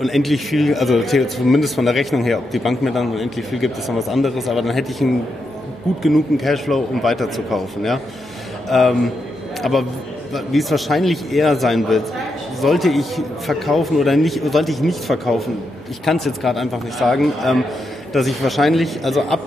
unendlich viel, also zumindest von der Rechnung her, ob die Bank mir dann unendlich viel gibt, ist dann was anderes, aber dann hätte ich einen gut genugen Cashflow, um weiter zu kaufen. Ja? Ähm, aber wie es wahrscheinlich eher sein wird, sollte ich verkaufen oder nicht, sollte ich nicht verkaufen, ich kann es jetzt gerade einfach nicht sagen, ähm, dass ich wahrscheinlich, also ab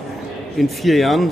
in vier Jahren,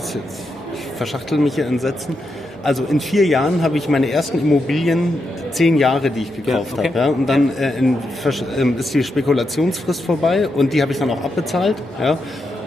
ich verschachtel mich hier in Sätzen, also in vier Jahren habe ich meine ersten Immobilien, zehn Jahre, die ich gekauft ja, okay. habe. Ja, und dann äh, in, äh, ist die Spekulationsfrist vorbei und die habe ich dann auch abbezahlt. Ja.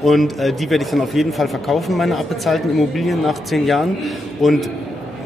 Und äh, die werde ich dann auf jeden Fall verkaufen, meine abbezahlten Immobilien nach zehn Jahren. Und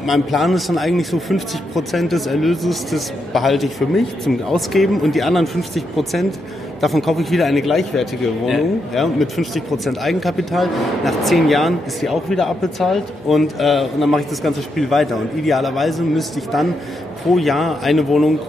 mein Plan ist dann eigentlich so 50 Prozent des Erlöses, das behalte ich für mich zum Ausgeben und die anderen 50 Prozent, davon kaufe ich wieder eine gleichwertige Wohnung ja. ja mit 50 Prozent Eigenkapital. Nach zehn Jahren ist die auch wieder abbezahlt und, äh, und dann mache ich das ganze Spiel weiter. Und idealerweise müsste ich dann pro Jahr eine Wohnung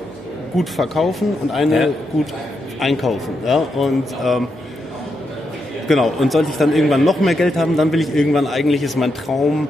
gut verkaufen und eine ja. gut einkaufen. Ja? Und ähm, genau, und sollte ich dann irgendwann noch mehr Geld haben, dann will ich irgendwann eigentlich, ist mein Traum,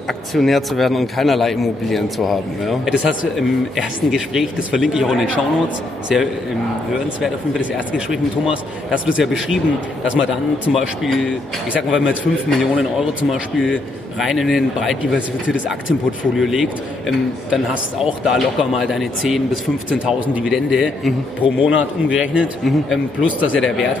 Aktionär zu werden und keinerlei Immobilien zu haben. Ja. Das hast du im ersten Gespräch, das verlinke ich auch in den Shownotes, sehr ähm, hörenswert auf jeden Fall, das erste Gespräch mit Thomas, da hast du das ja beschrieben, dass man dann zum Beispiel, ich sag mal, wenn man jetzt 5 Millionen Euro zum Beispiel rein in ein breit diversifiziertes Aktienportfolio legt, ähm, dann hast du auch da locker mal deine 10.000 bis 15.000 Dividende mhm. pro Monat umgerechnet, mhm. ähm, plus dass ja der Wert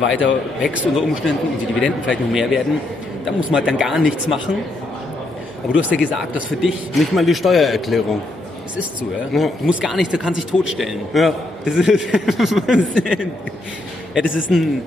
weiter wächst unter Umständen und die Dividenden vielleicht noch mehr werden. Da muss man dann gar nichts machen aber du hast ja gesagt, dass für dich... Nicht mal die Steuererklärung. Es ist so, ja? ja. Du musst gar nicht, du kannst dich totstellen. Ja. Das ist, ja, das ist ein,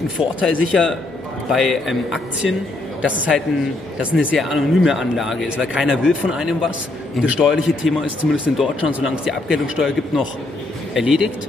ein Vorteil sicher bei ähm, Aktien, dass es halt ein, dass eine sehr anonyme Anlage ist, weil keiner will von einem was. Mhm. Das steuerliche Thema ist zumindest in Deutschland, solange es die Abgeltungssteuer gibt, noch erledigt.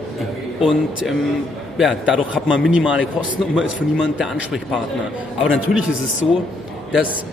Mhm. Und ähm, ja, dadurch hat man minimale Kosten und man ist von niemandem der Ansprechpartner. Aber natürlich ist es so, dass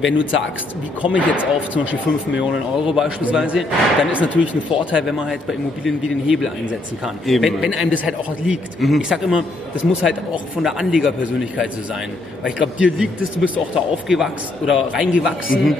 wenn du sagst, wie komme ich jetzt auf zum Beispiel 5 Millionen Euro beispielsweise, dann ist natürlich ein Vorteil, wenn man halt bei Immobilien wie den Hebel einsetzen kann. Wenn, wenn, einem das halt auch liegt. Mhm. Ich sage immer, das muss halt auch von der Anlegerpersönlichkeit so sein. Weil ich glaube, dir liegt es, du bist auch da aufgewachsen oder reingewachsen. Mhm.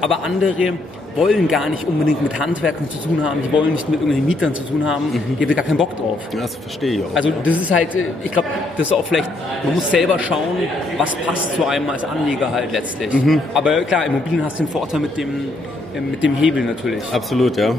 Aber andere wollen gar nicht unbedingt mit Handwerkern zu tun haben, die wollen nicht mit irgendwelchen Mietern zu tun haben, mhm. die haben gar keinen Bock drauf. Das verstehe ich auch. Also das ist halt, äh, ich glaube, das ist auch vielleicht, man muss selber schauen, was passt zu einem als Anleger halt letztlich. Mhm. Aber klar, Immobilien hast den Vorteil mit dem, äh, mit dem Hebel natürlich. Absolut, ja.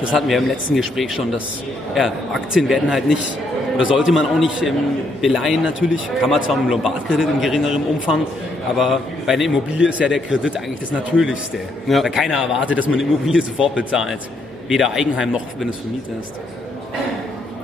Das hatten wir im letzten Gespräch schon, dass ja, Aktien werden halt nicht oder sollte man auch nicht ähm, beleihen natürlich. Kann man zwar mit Lombardkredit in geringerem Umfang, aber bei einer Immobilie ist ja der Kredit eigentlich das Natürlichste. Ja. Weil keiner erwartet, dass man eine Immobilie sofort bezahlt. Weder Eigenheim noch, wenn es vermietet ist.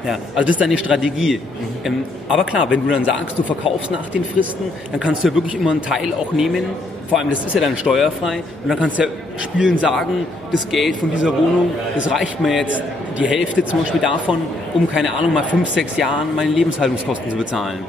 Ja, also das ist deine Strategie. Mhm. Ähm, aber klar, wenn du dann sagst, du verkaufst nach den Fristen, dann kannst du ja wirklich immer einen Teil auch nehmen vor allem, das ist ja dann steuerfrei und dann kannst du ja spielen sagen, das Geld von dieser Wohnung, das reicht mir jetzt die Hälfte zum Beispiel davon, um keine Ahnung, mal fünf, sechs Jahren meine Lebenshaltungskosten zu bezahlen.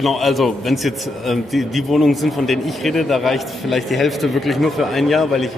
Genau, also wenn es jetzt äh, die, die Wohnungen sind, von denen ich rede, da reicht vielleicht die Hälfte wirklich nur für ein Jahr, weil ich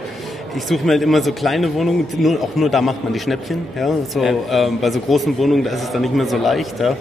ich suche mir halt immer so kleine Wohnungen, nur, auch nur da macht man die Schnäppchen. Ja? So, ja. Ähm, bei so großen Wohnungen, da ist es dann nicht mehr so leicht. Ja?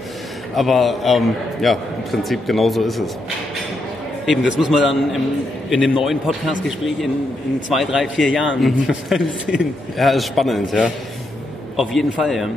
Aber ähm, ja, im Prinzip genau so ist es. Eben, das muss man dann im, in dem neuen Podcast-Gespräch in, in, zwei, drei, vier Jahren mhm. sehen. Ja, ist spannend, ja. Auf jeden Fall, ja.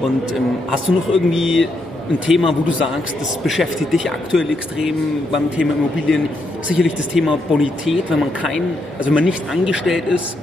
Und ähm, hast du noch irgendwie ein Thema, wo du sagst, das beschäftigt dich aktuell extrem beim Thema Immobilien? Sicherlich das Thema Bonität, wenn man kein, also wenn man nicht angestellt ist,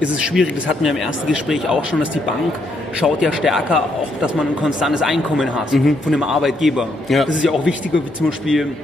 ist es schwierig. Das hatten wir im ersten Gespräch auch schon, dass die Bank schaut ja stärker auch, dass man ein konstantes Einkommen hat mhm. von dem Arbeitgeber. Ja. Das ist ja auch wichtiger, wie zum Beispiel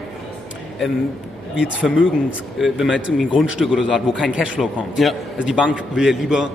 ähm, wie jetzt Vermögens, äh, wenn man jetzt irgendwie ein Grundstück oder so hat, wo kein Cashflow kommt. Ja. Also die Bank will ja lieber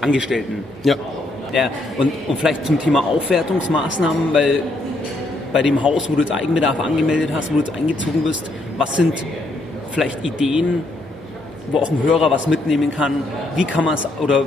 Angestellten. Ja. ja und, und vielleicht zum Thema Aufwertungsmaßnahmen, weil bei dem Haus, wo du jetzt Eigenbedarf angemeldet hast, wo du jetzt eingezogen bist, was sind vielleicht Ideen, wo auch ein Hörer was mitnehmen kann? Wie kann man es oder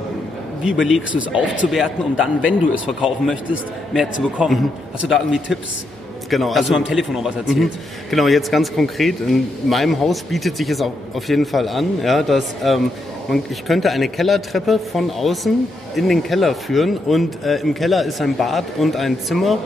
wie überlegst du es aufzuwerten, um dann, wenn du es verkaufen möchtest, mehr zu bekommen? Mhm. Hast du da irgendwie Tipps? Genau. Hast also, du am Telefon noch was erzählt? Mhm. Genau, jetzt ganz konkret. In meinem Haus bietet sich es auch auf jeden Fall an, ja, dass ähm, man, ich könnte eine Kellertreppe von außen in den Keller führen und äh, im Keller ist ein Bad und ein Zimmer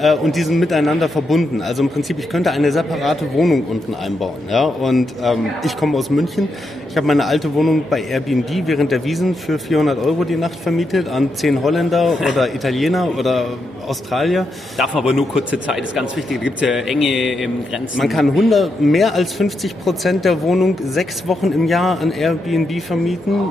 äh, und die sind miteinander verbunden. Also im Prinzip, ich könnte eine separate Wohnung unten einbauen. Ja? Und ähm, ich komme aus München. Ich habe meine alte Wohnung bei Airbnb während der Wiesen für 400 Euro die Nacht vermietet an zehn Holländer oder Italiener oder Australier. Darf aber nur kurze Zeit, ist ganz wichtig. Da gibt es ja enge Grenzen. Man kann 100, mehr als 50 Prozent der Wohnung sechs Wochen im Jahr an Airbnb vermieten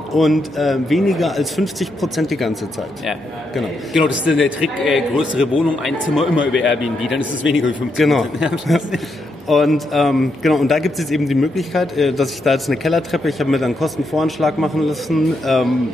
und äh, weniger als 50 Prozent die ganze Zeit. Ja. Genau. Genau, das ist dann der Trick, äh, größere Wohnung, ein Zimmer immer über Airbnb, dann ist es weniger wie 50 Genau. Und ähm, genau, und da gibt es jetzt eben die Möglichkeit, äh, dass ich da jetzt eine Kellertreppe, ich habe mir dann einen Kostenvoranschlag machen lassen ähm,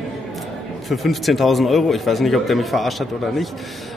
für 15.000 Euro. Ich weiß nicht, ob der mich verarscht hat oder nicht,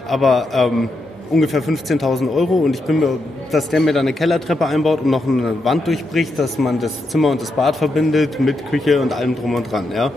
aber ähm, ungefähr 15.000 Euro und ich bin mir, dass der mir dann eine Kellertreppe einbaut und noch eine Wand durchbricht, dass man das Zimmer und das Bad verbindet mit Küche und allem drum und dran, ja.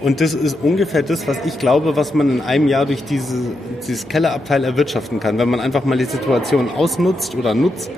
Und das ist ungefähr das, was ich glaube, was man in einem Jahr durch diese, dieses Kellerabteil erwirtschaften kann. Wenn man einfach mal die Situation ausnutzt oder nutzt,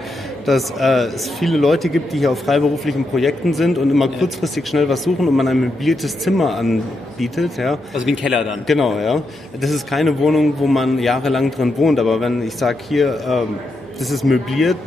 dass äh, es viele Leute gibt, die hier auf freiberuflichen Projekten sind und immer kurzfristig schnell was suchen und man ein möbliertes Zimmer anbietet. Ja. Also wie ein Keller dann. Genau, ja. Das ist keine Wohnung, wo man jahrelang drin wohnt, aber wenn ich sage hier, ähm, das ist möbliert,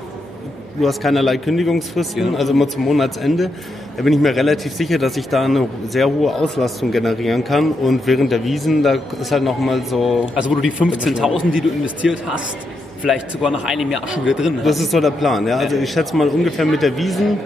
du hast keinerlei Kündigungsfristen, genau. also immer zum Monatsende, da bin ich mir relativ sicher, dass ich da eine sehr hohe Auslastung generieren kann. Und während der Wiesen, da ist halt nochmal so... Also wo du die 15.000, die du investiert hast, vielleicht sogar nach einem Jahr schon wieder drin. Das ist so der Plan, ja. Also ich schätze mal ungefähr mit der Wiesen,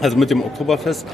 also mit dem Oktoberfest,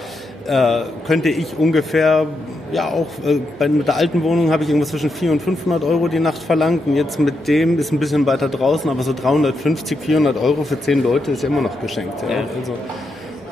äh, könnte ich ungefähr, ja auch äh, bei, mit der alten Wohnung habe ich irgendwas zwischen 400 und 500 Euro die Nacht verlangt und jetzt mit dem ist ein bisschen weiter draußen, aber so 350, 400 Euro für 10 Leute ist ja immer noch geschenkt. Ja. ja. Also,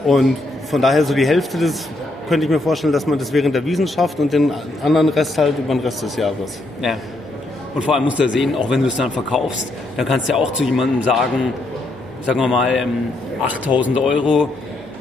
und von daher so die Hälfte des könnte ich mir vorstellen, dass man das während der Wiesen schafft und den anderen Rest halt über den Rest des Jahres. Ja. Und vor allem musst du ja sehen, auch wenn du es dann verkaufst, dann kannst du ja auch zu jemandem sagen, sagen wir mal, 8000 ähm, Euro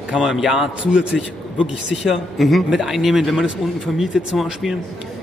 kann man im Jahr zusätzlich wirklich sicher mhm. mit einnehmen, wenn man das unten vermietet zum Beispiel.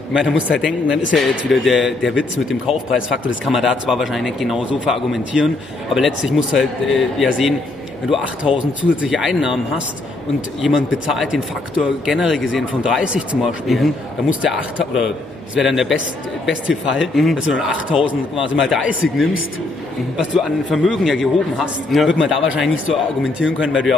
Ich meine, da musst du halt denken, dann ist ja jetzt wieder der, der Witz mit dem Kaufpreisfaktor. Das kann man da zwar wahrscheinlich nicht genau so verargumentieren, aber letztlich musst du halt äh, ja sehen, wenn du 8000 zusätzliche Einnahmen hast und jemand bezahlt den Faktor generell gesehen von 30 zum Beispiel, mhm. dann muss der 8 oder das wäre dann der best, beste Fall, mhm. dass du dann 8000 quasi mal 30 nimmst, mhm. was du an Vermögen ja gehoben hast, ja. wird man da wahrscheinlich nicht so argumentieren können, weil du ja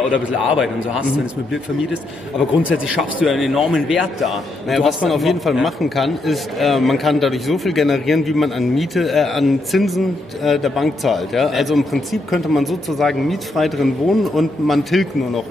auch ein bisschen Arbeit und so hast, mhm. wenn du es vermietest. Aber grundsätzlich schaffst du ja einen enormen Wert da. Naja, was man auf jeden Fall ja. machen kann, ist, äh, man kann dadurch so viel generieren, wie man an Miete, äh, an Zinsen äh, der Bank zahlt. Ja? Also im Prinzip könnte man sozusagen mietfrei drin wohnen und man tilgt nur noch.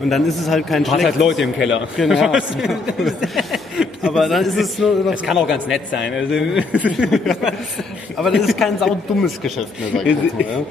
Und dann ist es halt kein du hast halt Leute im Keller. Genau. Aber dann ist es nur. Das kann auch ganz nett sein. Also Aber das ist kein saudummes Geschäft mehr, sag ich mal. Ja.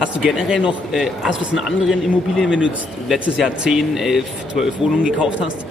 Hast du generell noch, äh, hast du es in anderen Immobilien, wenn du letztes Jahr 10, 11, 12 Wohnungen gekauft hast,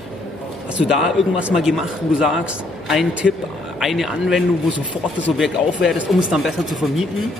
hast du da irgendwas mal gemacht, wo du sagst, ein Tipp, eine Anwendung, wo sofort das Objekt aufwertest, um es dann besser zu vermieten?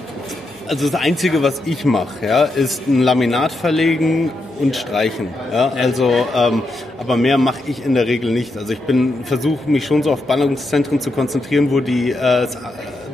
Also das Einzige, was ich mache, ja, ist ein Laminat verlegen und streichen. Ja? Also, ähm, aber mehr mache ich in der Regel nicht. Also ich bin versuche mich schon so auf Ballungszentren zu konzentrieren, wo die, äh,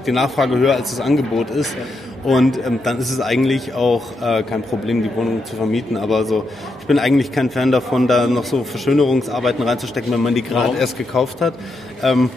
die Nachfrage höher als das Angebot ist. Und ähm, dann ist es eigentlich auch äh, kein Problem, die Wohnung zu vermieten. Aber so, ich bin eigentlich kein Fan davon, da noch so Verschönerungsarbeiten reinzustecken, wenn man die gerade erst gekauft hat. Ähm,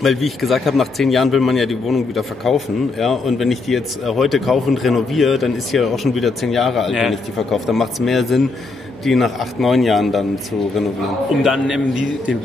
weil wie ich gesagt habe, nach zehn Jahren will man ja die Wohnung wieder verkaufen, ja. Und wenn ich die jetzt äh, heute kaufe und renoviere, dann ist sie ja auch schon wieder zehn Jahre alt, ja. wenn ich die verkaufe. Dann macht es mehr Sinn, die nach acht, neun Jahren dann zu renovieren. Um dann eben die, den,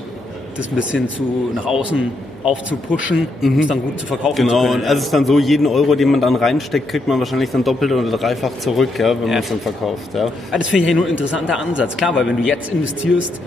das ein bisschen zu nach außen aufzupushen, mhm. es dann gut zu verkaufen genau. zu können. Genau, und es ist dann so, jeden Euro, den man dann reinsteckt, kriegt man wahrscheinlich dann doppelt oder dreifach zurück, ja, wenn ja. man es dann verkauft. Ja. Ah, das finde ich ja nur ein interessanter Ansatz. Klar, weil wenn du jetzt investierst,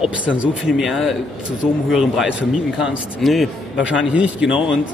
ob es dann so viel mehr zu so einem höheren Preis vermieten kannst? Nee. Wahrscheinlich nicht, genau. Und,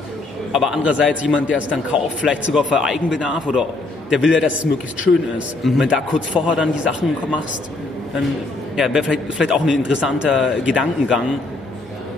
aber andererseits jemand, der es dann kauft, vielleicht sogar für Eigenbedarf oder der will ja, dass es möglichst schön ist. Mhm. Wenn da kurz vorher dann die Sachen machst, dann ja, wäre vielleicht, vielleicht auch ein interessanter Gedankengang,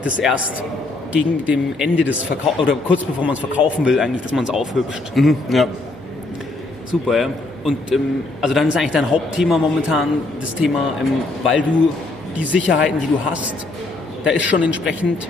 das erst gegen dem Ende des Verkaufs oder kurz bevor man es verkaufen will, eigentlich, dass man es aufhübscht. Mhm, ja. Super, ja. Und ähm, also dann ist eigentlich dein Hauptthema momentan das Thema, ähm, weil du die Sicherheiten, die du hast, da ist schon entsprechend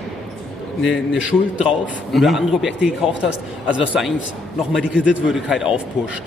eine, eine Schuld drauf mhm. oder andere Objekte gekauft hast. Also dass du eigentlich nochmal die Kreditwürdigkeit aufpusht.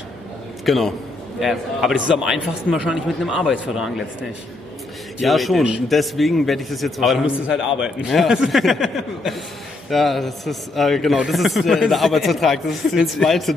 Genau. Ja, aber das ist am einfachsten wahrscheinlich mit einem Arbeitsvertrag letztlich. Ja, schon. Deswegen werde ich das jetzt wahrscheinlich... Aber du musst es halt arbeiten. Ja. Ja, das ist äh, genau, das ist äh, der Arbeitsvertrag. Das ist der zweite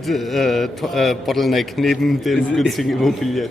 äh, äh, Bottleneck neben den günstigen Immobilien.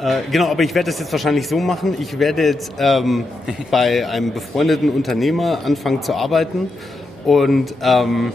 Äh, genau, aber ich werde das jetzt wahrscheinlich so machen. Ich werde jetzt ähm, bei einem befreundeten Unternehmer anfangen zu arbeiten und ähm,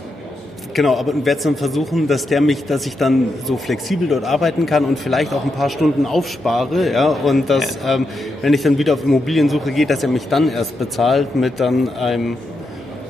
Genau, aber werde dann versuchen, dass der mich, dass ich dann so flexibel dort arbeiten kann und vielleicht auch ein paar Stunden aufspare, ja, und dass, ähm, wenn ich dann wieder auf Immobiliensuche gehe, dass er mich dann erst bezahlt mit dann einem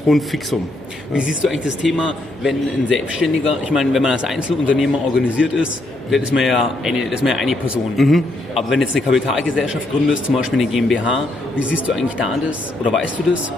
hohen Fixum. Wie siehst du eigentlich das Thema, wenn ein Selbstständiger, ich meine, wenn man als Einzelunternehmer organisiert ist, dann ist man ja eine, das ist man ja eine Person. Mhm. Aber wenn jetzt eine Kapitalgesellschaft gründest, zum Beispiel eine GmbH, wie siehst du eigentlich da das, oder weißt du das?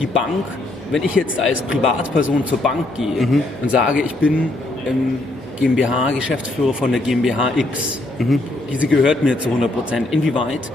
Die Bank, wenn ich jetzt als Privatperson zur Bank gehe mhm. und sage, ich bin ähm, GmbH-Geschäftsführer von der GmbH X, mhm. diese gehört mir zu 100 Prozent. Inwieweit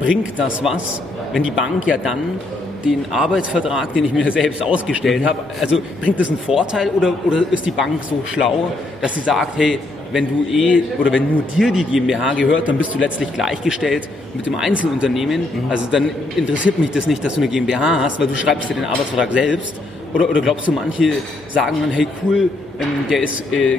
bringt das was, wenn die Bank ja dann den Arbeitsvertrag, den ich mir selbst ausgestellt habe, also bringt das einen Vorteil oder, oder ist die Bank so schlau, dass sie sagt, hey, wenn du eh oder wenn nur dir die GmbH gehört, dann bist du letztlich gleichgestellt mit dem Einzelunternehmen. Mhm. Also dann interessiert mich das nicht, dass du eine GmbH hast, weil du schreibst dir den Arbeitsvertrag selbst. Oder, oder glaubst du, manche sagen dann, hey cool, ähm, der ist äh,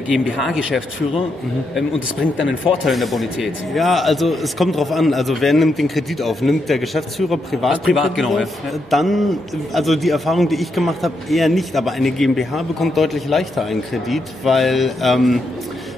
GmbH-Geschäftsführer mhm. ähm, und das bringt dann einen Vorteil in der Bonität? Ja, also es kommt drauf an. Also wer nimmt den Kredit auf? Nimmt der Geschäftsführer privat? privat, genau. Ja. Dann, also die Erfahrung, die ich gemacht habe, eher nicht. Aber eine GmbH bekommt deutlich leichter einen Kredit, weil... Ähm,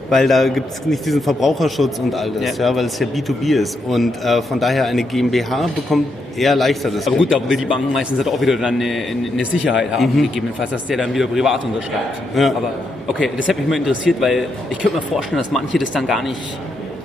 weil da gibt es nicht diesen Verbraucherschutz und alles, ja. ja weil es ja B2B ist. Und äh, von daher eine GmbH bekommt eher leichter das. Aber gut, da will die Bank meistens halt auch wieder dann eine, eine Sicherheit haben, mhm. gegebenenfalls, dass der dann wieder privat unterschreibt. Ja. Aber okay, das hätte mich mal interessiert, weil ich könnte mir vorstellen, dass manche das dann gar nicht,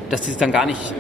dass die das dann gar nicht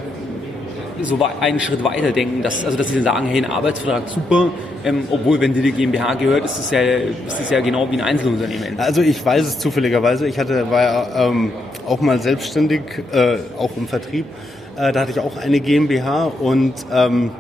so einen Schritt weiter denken, dass, also dass sie dann sagen, hey, ein Arbeitsvertrag super, ähm, obwohl wenn dir die GmbH gehört, ist es ja, ist es ja genau wie ein Einzelunternehmen. Also ich weiß es zufälligerweise. Ich hatte, war ja ähm, auch mal selbstständig, äh, auch im Vertrieb. Äh, da hatte ich auch eine GmbH und ähm,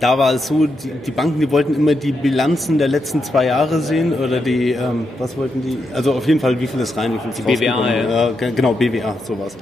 da war es so, die, die, Banken, die wollten immer die Bilanzen der letzten zwei Jahre sehen oder die, ähm, was wollten die? Also auf jeden Fall, wie viel ist rein, wie viel ist BWA, ja. Äh, genau, BWA, sowas.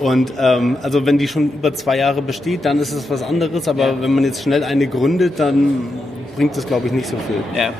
Und ähm, also wenn die schon über zwei Jahre besteht, dann ist es was anderes. Aber ja. wenn man jetzt schnell eine gründet, dann bringt das, glaube ich, nicht so viel. Ja.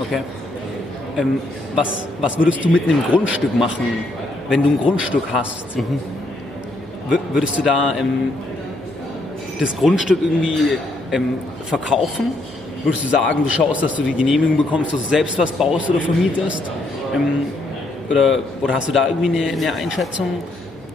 Okay. Ähm, was, was würdest du mit einem Grundstück machen, wenn du ein Grundstück hast? Mhm. Würdest du da ähm, das Grundstück irgendwie ähm, verkaufen? Würdest du sagen, du schaust, dass du die Genehmigung bekommst, dass du selbst was baust oder vermietest? Ähm, oder, oder hast du da irgendwie eine, eine Einschätzung?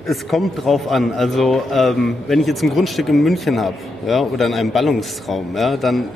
Es kommt drauf an. Also ähm, wenn ich jetzt ein Grundstück in München habe ja, oder in einem Ballungsraum, ja, dann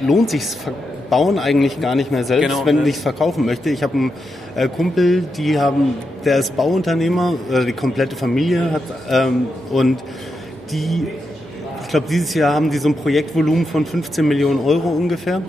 lohnt sich Bauen eigentlich gar nicht mehr selbst, genau, wenn ja. ich es verkaufen möchte. Ich habe einen äh, Kumpel, die haben, der ist Bauunternehmer, oder die komplette Familie hat ähm, und die, ich glaube dieses Jahr haben die so ein Projektvolumen von 15 Millionen Euro ungefähr.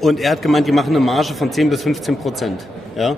Und er hat gemeint, die machen eine Marge von 10 bis 15 Prozent. Ja?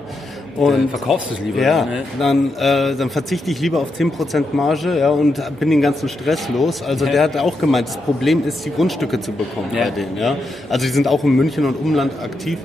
Und verkaufst du es lieber. Ja, ne? dann, äh, dann verzichte ich lieber auf 10% Marge ja, und bin den ganzen Stress los. Also ja. der hat auch gemeint, das Problem ist, die Grundstücke zu bekommen ja. bei denen. Ja? Also die sind auch in München und Umland aktiv.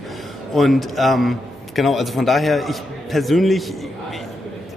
Und ähm, genau, also von daher, ich persönlich,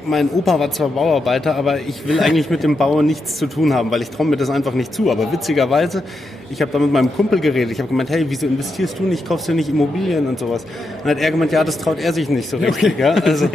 mein Opa war zwar Bauarbeiter, aber ich will eigentlich mit dem Bau nichts zu tun haben, weil ich traue mir das einfach nicht zu. Aber witzigerweise, ich habe da mit meinem Kumpel geredet. Ich habe gemeint, hey, wieso investierst du nicht, kaufst du nicht Immobilien und sowas? Und dann hat er gemeint, ja, das traut er sich nicht so richtig. Okay. Ja? Also,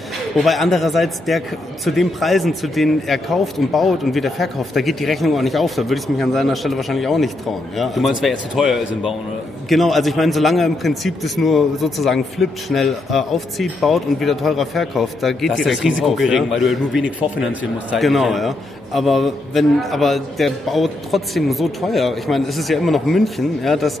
wobei andererseits, der zu den Preisen, zu denen er kauft und baut und wieder verkauft, da geht die Rechnung auch nicht auf. Da würde ich mich an seiner Stelle wahrscheinlich auch nicht trauen. Ja? Du meinst, also, wäre jetzt zu teuer ist im Bauen, oder? Genau, also ich meine, solange er im Prinzip das nur sozusagen flippt, schnell äh, aufzieht, baut und wieder teurer verkauft, da geht das die Rechnung das Risiko auf, gering, ja? weil du nur wenig vorfinanzieren musst. Genau, ja. Aber wenn, aber der baut trotzdem so teuer. Ich meine, es ist ja immer noch München, ja, dass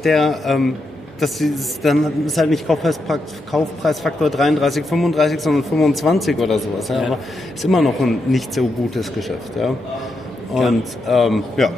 der, ähm, dass sie, dann ist halt nicht Kaufpreis, Kaufpreisfaktor 33, 35, sondern 25 oder sowas. Ja. Aber ist immer noch ein nicht so gutes Geschäft, ja. Und. Ähm, ja.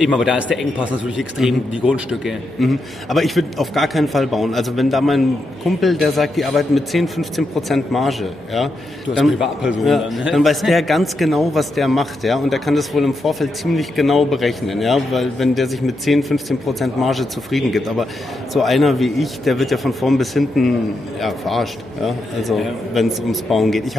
Eben, aber da ist der Engpass natürlich extrem, mhm. die Grundstücke. Mhm. Aber ich würde auf gar keinen Fall bauen. Also wenn da mein Kumpel, der sagt, die arbeiten mit 10, 15 Prozent Marge, ja, du dann, Privatperson ja, dann, ne? dann weiß der ganz genau, was der macht, ja, und der kann das wohl im Vorfeld ziemlich genau berechnen, ja, weil wenn der sich mit 10, 15 Prozent Marge zufrieden gibt, aber so einer wie ich, der wird ja von vorn bis hinten ja, verarscht, ja, also ja. wenn es ums Bauen geht. Ich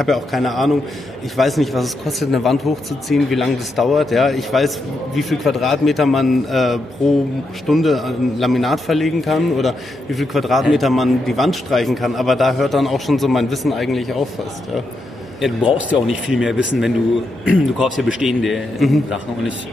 habe ja auch keine Ahnung, ich weiß nicht, was es kostet, eine Wand hochzuziehen, wie lange das dauert, ja, ich weiß, wie viel Quadratmeter Quadratmeter man äh, pro Stunde ein Laminat verlegen kann oder wie viel Quadratmeter man die Wand streichen kann. Aber da hört dann auch schon so mein Wissen eigentlich auf fast. Ja. Ja, du brauchst ja auch nicht viel mehr wissen, wenn du, du kaufst ja bestehende mhm. Sachen und nicht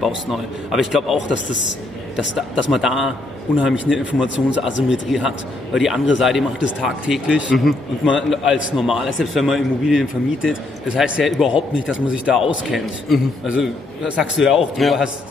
baust neu. Aber ich glaube auch, dass, das, dass, dass man da unheimlich eine Informationsasymmetrie hat, weil die andere Seite macht es tagtäglich mhm. und man als normaler, selbst wenn man Immobilien vermietet, das heißt ja überhaupt nicht, dass man sich da auskennt. Mhm. Also das sagst du ja auch, du ja. hast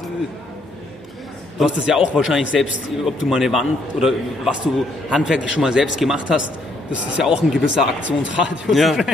Du hast es ja auch wahrscheinlich selbst, ob du mal eine Wand oder was du handwerklich schon mal selbst gemacht hast, das ist ja auch ein gewisser Aktionsradius. Ja.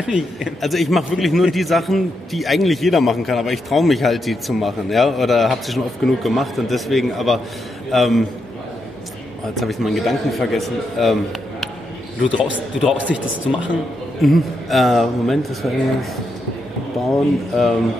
Also ich mache wirklich nur die Sachen, die eigentlich jeder machen kann, aber ich traue mich halt, die zu machen, ja, oder habe sie schon oft genug gemacht und deswegen, aber ähm, Jetzt habe ich meinen Gedanken vergessen. Ähm, du, traust, du traust dich, das zu machen? Mhm. Äh, Moment, das war irgendwas bauen. Ähm,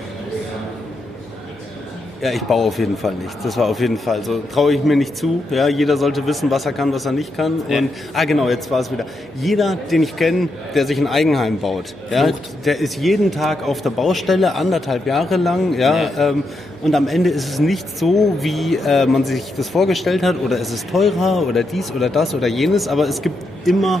ja, ich baue auf jeden Fall nicht. Das war auf jeden Fall so. Traue ich mir nicht zu. Ja, jeder sollte wissen, was er kann, was er nicht kann. Ja. Und ah genau, jetzt war es wieder. Jeder, den ich kenne, der sich ein Eigenheim baut, ja, der ist jeden Tag auf der Baustelle anderthalb Jahre lang. Ja, ja. Ähm, und am Ende ist es nicht so, wie äh, man sich das vorgestellt hat, oder es ist teurer oder dies oder das oder jenes. Aber es gibt immer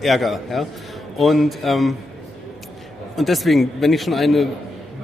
Ärger. Ja, und ähm, und deswegen, wenn ich schon eine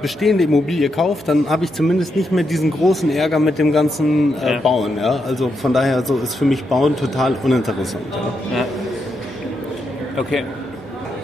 bestehende Immobilie kaufe, dann habe ich zumindest nicht mehr diesen großen Ärger mit dem ganzen äh, ja. Bauen. Ja? Also von daher so ist für mich Bauen total uninteressant. Ja? Okay.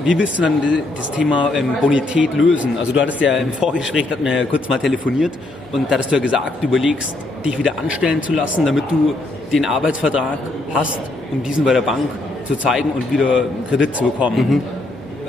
Wie willst du dann das Thema ähm, Bonität lösen? Also du hattest ja im Vorgespräch, hatten wir ja kurz mal telefoniert und da hattest du ja gesagt, du überlegst, dich wieder anstellen zu lassen, damit du den Arbeitsvertrag hast, um diesen bei der Bank zu zeigen und wieder Kredit zu bekommen. Mhm.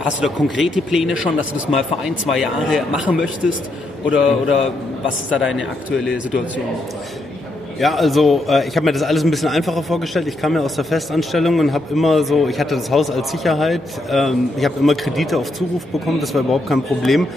Hast du da konkrete Pläne schon, dass du das mal für ein, zwei Jahre machen möchtest? Oder, oder was ist da deine aktuelle Situation? Ja, also äh, ich habe mir das alles ein bisschen einfacher vorgestellt. Ich kam ja aus der Festanstellung und habe immer so, ich hatte das Haus als Sicherheit. Ähm, ich habe immer Kredite auf Zuruf bekommen, das war überhaupt kein Problem.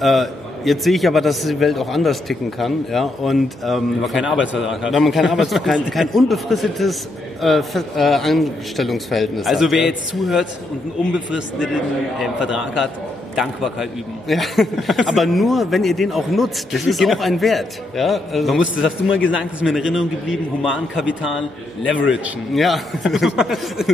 Äh, Jetzt sehe ich aber, dass die Welt auch anders ticken kann. Ja? Und, ähm, wenn man keinen Arbeitsvertrag hat. Wenn man kein, Arbeits kein, kein unbefristetes äh, äh, Anstellungsverhältnis also hat. Also wer ja? jetzt zuhört und einen unbefristeten äh, Vertrag hat, Dankbarkeit üben. Ja, aber nur, wenn ihr den auch nutzt. Das ist genau. auch ein Wert. Ja, also Man muss, das hast du mal gesagt, das ist mir in Erinnerung geblieben, Humankapital leveragen. Ja,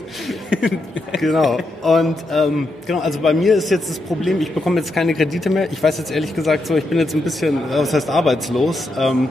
genau. Und ähm, genau, also bei mir ist jetzt das Problem, ich bekomme jetzt keine Kredite mehr. Ich weiß jetzt ehrlich gesagt so, ich bin jetzt ein bisschen, was heißt arbeitslos. Ähm,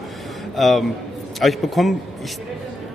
ähm, aber ich bekomme, ich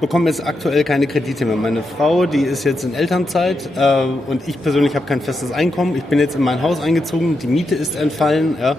bekomme jetzt aktuell keine Kredite mehr. Meine Frau, die ist jetzt in Elternzeit äh, und ich persönlich habe kein festes Einkommen. Ich bin jetzt in mein Haus eingezogen, die Miete ist entfallen. Ja.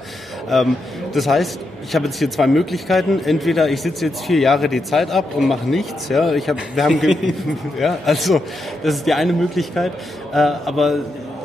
Ähm, das heißt, ich habe jetzt hier zwei Möglichkeiten. Entweder ich sitze jetzt vier Jahre die Zeit ab und mache nichts. Ja, ich hab, wir haben, ja, also das ist die eine Möglichkeit. Äh, aber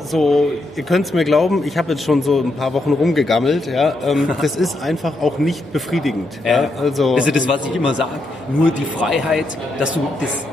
so, ihr könnt es mir glauben, ich habe jetzt schon so ein paar Wochen rumgegammelt. Ja, ähm, das ist einfach auch nicht befriedigend. Ja, also, das ist das, was ich immer sage. Nur die Freiheit, dass du das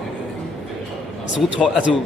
so toll, also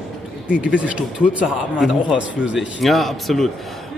eine gewisse Struktur zu haben, hat mhm. auch was für sich. Ja, absolut.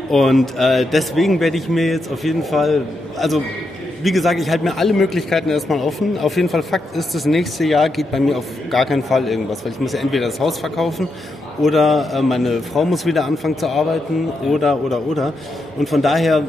Und äh, deswegen werde ich mir jetzt auf jeden Fall, also wie gesagt, ich halte mir alle Möglichkeiten erstmal offen. Auf jeden Fall Fakt ist, das nächste Jahr geht bei mir auf gar keinen Fall irgendwas, weil ich muss ja entweder das Haus verkaufen oder äh, meine Frau muss wieder anfangen zu arbeiten oder, oder, oder. Und von daher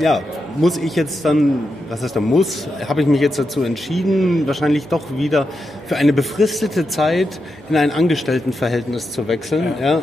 ja, muss ich jetzt dann, was heißt da muss, habe ich mich jetzt dazu entschieden, wahrscheinlich doch wieder für eine befristete Zeit in ein Angestelltenverhältnis zu wechseln. Ja. ja.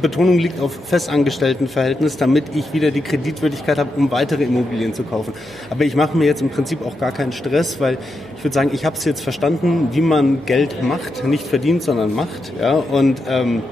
Betonung liegt auf Festangestelltenverhältnis, damit ich wieder die Kreditwürdigkeit habe, um weitere Immobilien zu kaufen. Aber ich mache mir jetzt im Prinzip auch gar keinen Stress, weil ich würde sagen, ich habe es jetzt verstanden, wie man Geld macht, nicht verdient, sondern macht. Ja. Und ähm,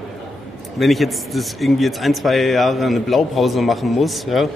wenn ich jetzt das irgendwie jetzt ein, zwei Jahre eine Blaupause machen muss, ja,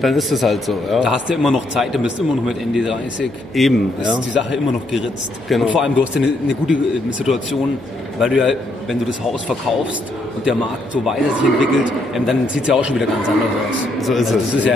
dann ist es halt so. Ja. Da hast du immer noch Zeit, dann bist du immer noch mit Ende 30. Eben, ja. ist die Sache immer noch geritzt. Genau. Und vor allem, du hast ja eine, eine gute äh, Situation, weil du ja, wenn du das Haus verkaufst und der Markt so weiter sich entwickelt, ähm, dann sieht es ja auch schon wieder ganz anders aus. So ist also, es. Das ist ja,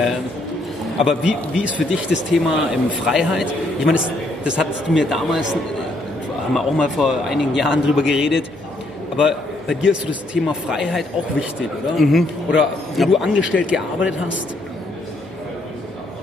aber wie, wie ist für dich das Thema ähm, Freiheit? Ich meine, das, das hast du mir damals, äh, haben wir auch mal vor einigen Jahren drüber geredet, aber bei dir ist so das Thema Freiheit auch wichtig, oder? Mhm. Oder wie ja. du angestellt gearbeitet hast.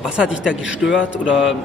Was hat dich da gestört oder,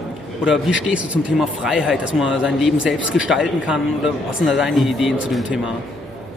oder wie stehst du zum Thema Freiheit, dass man sein Leben selbst gestalten kann? Oder was sind da deine mhm. Ideen zu dem Thema?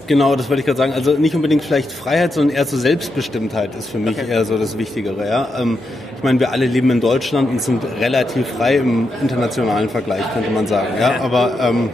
Genau, das wollte ich gerade sagen. Also nicht unbedingt vielleicht Freiheit, sondern eher so Selbstbestimmtheit ist für mich okay. eher so das Wichtigere. Ja? Ähm, ich meine, wir alle leben in Deutschland und sind relativ frei im internationalen Vergleich, könnte man sagen. Ja? Aber ähm,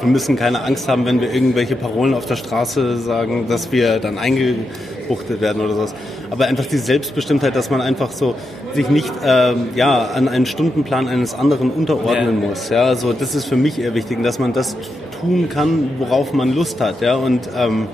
wir müssen keine Angst haben, wenn wir irgendwelche Parolen auf der Straße sagen, dass wir dann eingebuchtet werden oder sowas. Aber einfach die Selbstbestimmtheit, dass man einfach so sich nicht ähm, ja, an einen Stundenplan eines anderen unterordnen ja. muss. Ja, also das ist für mich eher wichtig, dass man das tun kann, worauf man Lust hat. Ja, und ähm,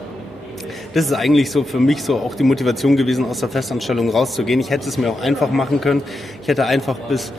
das ist eigentlich so für mich so auch die Motivation gewesen, aus der Festanstellung rauszugehen. Ich hätte es mir auch einfach machen können. Ich hätte einfach bis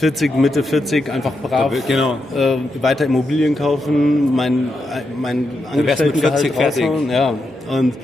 40, Mitte 40 einfach brav genau. äh, weiter Immobilien kaufen, mein, mein Angestelltengehalt raushauen. Ja, und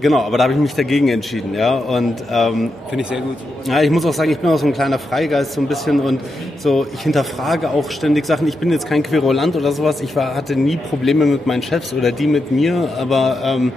genau, aber da habe ich mich dagegen entschieden. Ja, und ähm, finde ich sehr gut. Ja, ich muss auch sagen, ich bin auch so ein kleiner Freigeist so ein bisschen und so, ich hinterfrage auch ständig Sachen. Ich bin jetzt kein Querulant oder sowas. Ich war, hatte nie Probleme mit meinen Chefs oder die mit mir, aber ähm,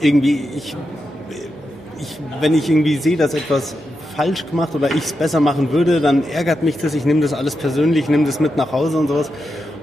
irgendwie ich ich, wenn ich irgendwie sehe, dass etwas falsch gemacht oder ich es besser machen würde, dann ärgert mich das. Ich nehme das alles persönlich, nehme das mit nach Hause und sowas.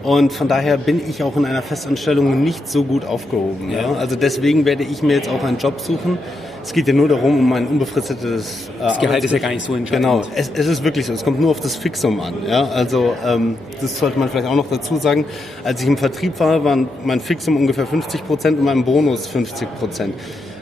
Und von daher bin ich auch in einer Festanstellung nicht so gut aufgehoben. Ja. ja. Also deswegen werde ich mir jetzt auch einen Job suchen. Es geht ja nur darum, um ein unbefristetes äh, Das Gehalt ist ja gar nicht so entscheidend. Genau, es, es, ist wirklich so. Es kommt nur auf das Fixum an. Ja? Also ähm, das sollte man vielleicht auch noch dazu sagen. Als ich im Vertrieb war, waren mein Fixum ungefähr 50 Prozent und mein Bonus 50 Prozent.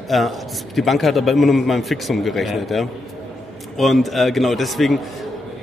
Äh, die Bank hat aber immer nur mit meinem Fixum gerechnet. Ja. ja? Und äh, genau deswegen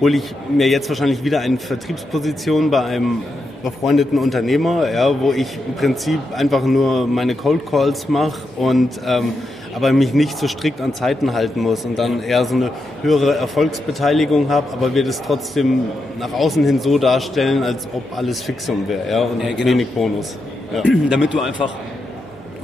hole ich mir jetzt wahrscheinlich wieder eine Vertriebsposition bei einem befreundeten Unternehmer, ja, wo ich im Prinzip einfach nur meine Cold Calls mache und ähm, aber mich nicht so strikt an Zeiten halten muss und dann eher so eine höhere Erfolgsbeteiligung habe, aber wir das trotzdem nach außen hin so darstellen, als ob alles Fixum wäre ja, und ja, genau. wenig Bonus. Ja. Damit du einfach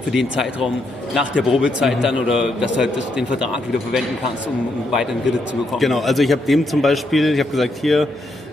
für den Zeitraum nach der Probezeit mhm. dann oder dass du halt das, den Vertrag wieder verwenden kannst, um, um weiteren Kredit zu bekommen. Genau, also ich habe dem zum Beispiel, ich habe gesagt, hier,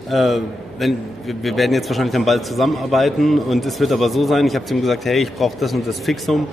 äh, wenn, wir werden jetzt wahrscheinlich dann bald zusammenarbeiten und es wird aber so sein, ich habe zu ihm gesagt, hey, ich brauche das und das Fixum.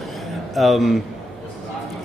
Ähm,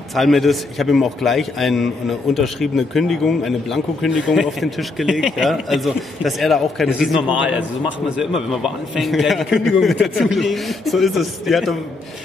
zahl mir das. Ich habe ihm auch gleich ein, eine unterschriebene Kündigung, eine Blankokündigung auf den Tisch gelegt. Ja? Also, dass er da auch keine. Das ist normal. Also so macht man es ja immer, wenn man anfängt, die Kündigung mit dazulegen. So ist es. Die, hatte,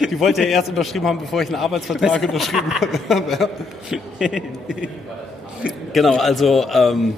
die wollte er erst unterschrieben haben, bevor ich einen Arbeitsvertrag unterschrieben habe. genau. Also ähm,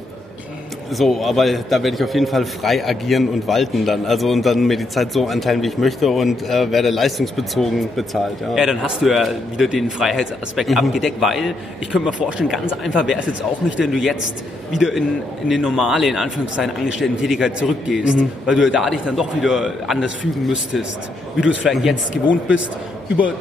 so, aber da werde ich auf jeden Fall frei agieren und walten dann. Also und dann mir die Zeit so anteilen, wie ich möchte und äh, werde leistungsbezogen bezahlt. Ja. ja, dann hast du ja wieder den Freiheitsaspekt mhm. abgedeckt, weil ich könnte mir vorstellen, ganz einfach wäre es jetzt auch nicht, wenn du jetzt wieder in, in eine normale, in Anführungszeichen, Angestellten-Tätigkeit zurückgehst, mhm. weil du da dich dann doch wieder anders fügen müsstest, wie du es vielleicht mhm. jetzt gewohnt bist, über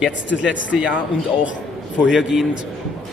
jetzt das letzte Jahr und auch vorhergehend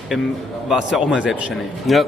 ähm, warst du ja auch mal selbstständig. Ja,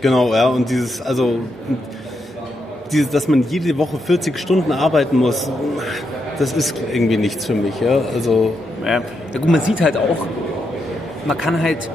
Genau, ja. Und dieses, also, dieses, dass man jede Woche 40 Stunden arbeiten muss, das ist irgendwie nichts für mich, ja. Also. Ja, gut, man sieht halt auch, man kann halt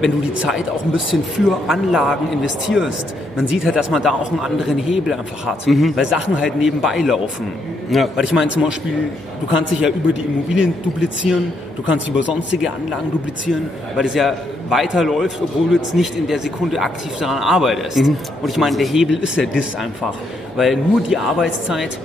wenn du die Zeit auch ein bisschen für Anlagen investierst, man sieht halt, dass man da auch einen anderen Hebel einfach hat, mhm. weil Sachen halt nebenbei laufen. Ja. Weil ich meine zum Beispiel, du kannst dich ja über die Immobilien duplizieren, du kannst über sonstige Anlagen duplizieren, weil es ja weiterläuft, obwohl du jetzt nicht in der Sekunde aktiv daran arbeitest. Mhm. Und ich meine, der Hebel ist ja das einfach, weil nur die Arbeitszeit,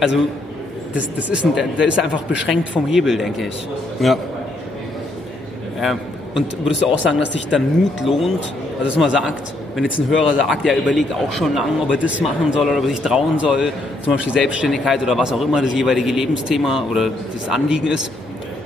also das, das ist, ein, der ist einfach beschränkt vom Hebel, denke ich. Ja. ja. Und würdest du auch sagen, dass sich dann Mut lohnt? Also dass man sagt, wenn jetzt ein Hörer sagt, er überlegt auch schon lange, ob er das machen soll oder ob er sich trauen soll, zum Beispiel Selbstständigkeit oder was auch immer das jeweilige Lebensthema oder das Anliegen ist,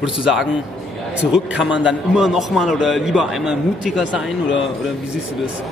würdest du sagen, zurück kann man dann immer noch mal oder lieber einmal mutiger sein oder, oder wie siehst du das?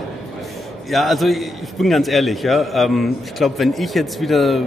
Ja, also ich bin ganz ehrlich, ja. Ähm, ich glaube, wenn ich jetzt wieder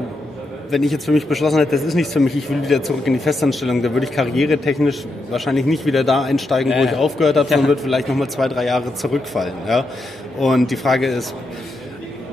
wenn ich jetzt für mich beschlossen hätte, das ist nichts für mich, ich will wieder zurück in die Festanstellung, da würde ich karrieretechnisch wahrscheinlich nicht wieder da einsteigen, wo ich aufgehört habe, sondern würde vielleicht nochmal zwei, drei Jahre zurückfallen. Ja? Und die Frage ist,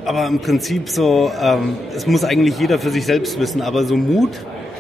aber im Prinzip so, ähm, es muss eigentlich jeder für sich selbst wissen, aber so Mut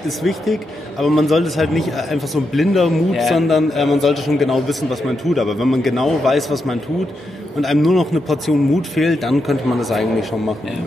ist wichtig, aber man sollte es halt nicht einfach so ein blinder Mut, ja. sondern äh, man sollte schon genau wissen, was man tut. Aber wenn man genau weiß, was man tut und einem nur noch eine Portion Mut fehlt, dann könnte man das eigentlich schon machen. Ja. Ja.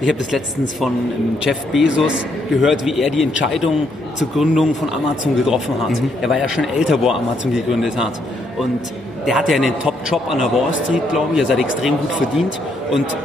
Ich habe das letztens von ähm, Jeff Bezos gehört, wie er die Entscheidung zur Gründung von Amazon getroffen hat. Mhm. Er war ja schon älter, wo er Amazon gegründet hat. Und der hatte ja einen Top-Job an der Wall Street, glaube ich. Er hat extrem gut verdient. Und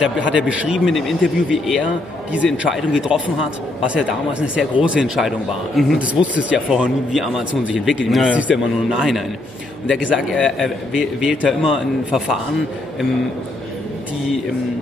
da hat er beschrieben in dem Interview, wie er diese Entscheidung getroffen hat, was ja damals eine sehr große Entscheidung war. Mhm. Und das wusstest du ja vorher nie, wie Amazon sich entwickelt. Meine, das siehst du ja immer nur im Nachhinein. Und er hat gesagt, er, er wählt da immer ein Verfahren, ähm, die ähm,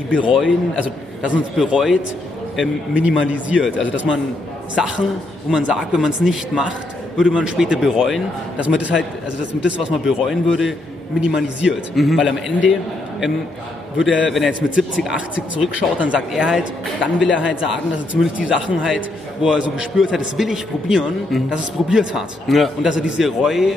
die bereuen, also dass uns bereut, ähm, minimalisiert. Also dass man Sachen, wo man sagt, wenn man es nicht macht, würde man später bereuen, dass man das halt, also dass man das, was man bereuen würde, minimalisiert. Mhm. Weil am Ende ähm, würde er, wenn er jetzt mit 70, 80 zurückschaut, dann sagt er halt, dann will er halt sagen, dass er zumindest die Sachen halt, wo er so gespürt hat, das will ich probieren, mhm. dass er es probiert hat. Ja. Und dass er diese Reue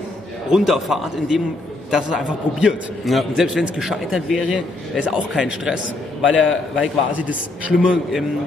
runterfahrt, indem dass er einfach probiert. Ja. Und selbst wenn es gescheitert wäre, wäre es auch kein Stress, weil er, weil quasi das Schlimme ähm,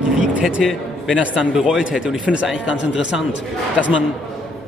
gewiegt hätte, wenn er es dann bereut hätte. Und ich finde es eigentlich ganz interessant, dass man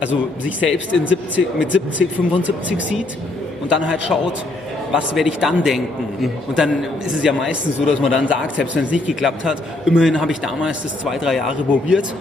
also sich selbst in 70, mit 70, 75 sieht und dann halt schaut, was werde ich dann denken? Mhm. Und dann ist es ja meistens so, dass man dann sagt, selbst wenn es nicht geklappt hat, immerhin habe ich damals das zwei, drei Jahre probiert,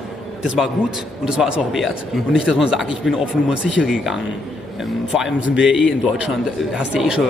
das war gut und das war es auch wert. Mhm. Und nicht, dass man sagt, ich bin auf Nummer sicher gegangen. Ähm, vor allem sind wir eh in Deutschland, äh, hast du eh schon,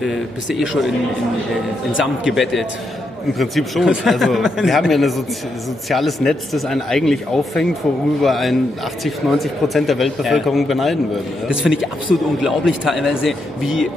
äh, bist du eh schon in, in, äh, in Samt gebettet. Im Prinzip schon. Also wir haben ja ein Sozi soziales Netz, das einen eigentlich auffängt, worüber ein 80, 90 Prozent der Weltbevölkerung ja. beneiden würde. Ja? Das finde ich absolut unglaublich teilweise, wie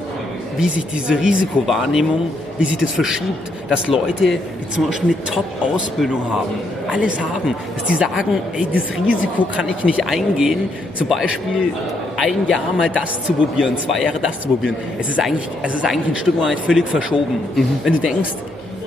wie sich diese Risikowahrnehmung, wie sich das verschiebt, dass Leute, die zum Beispiel eine Top-Ausbildung haben, alles haben, dass die sagen, ey, das Risiko kann ich nicht eingehen, zum Beispiel ein Jahr mal das zu probieren, zwei Jahre das zu probieren. Es ist eigentlich, es ist eigentlich ein Stück weit völlig verschoben. Mhm. Wenn du denkst,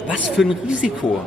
was für ein Risiko?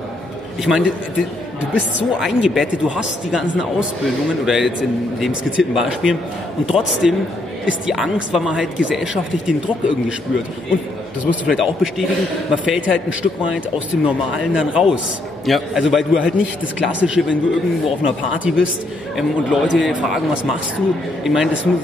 Ich meine, du bist so eingebettet, du hast die ganzen Ausbildungen oder jetzt in dem skizzierten Beispiel und trotzdem ist die Angst, weil man halt gesellschaftlich den Druck irgendwie spürt. Und das wirst du vielleicht auch bestätigen, man fällt halt ein Stück weit aus dem Normalen dann raus. Ja. Also weil du halt nicht das Klassische, wenn du irgendwo auf einer Party bist ähm, und Leute fragen, was machst du? Ich meine, das, muss,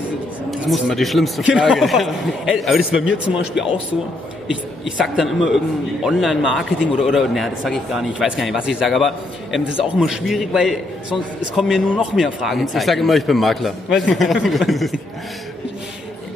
das, das muss ist immer die schlimmste genau. Frage. Genau. Aber das ist bei mir zum Beispiel auch so. Ich, ich sag dann immer irgendein Online-Marketing oder, oder, naja, das sage ich gar nicht, ich weiß gar nicht, was ich sage, aber ähm, das ist auch immer schwierig, weil sonst, es kommen mir nur noch mehr Fragen. Ich sage immer, ich bin Makler.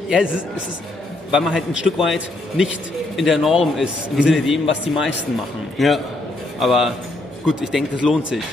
ja, es ist, es ist, weil man halt ein Stück weit nicht in der Norm ist, im mhm. Sinne dem, was die meisten machen. Ja. Aber gut, ich denke, das lohnt sich.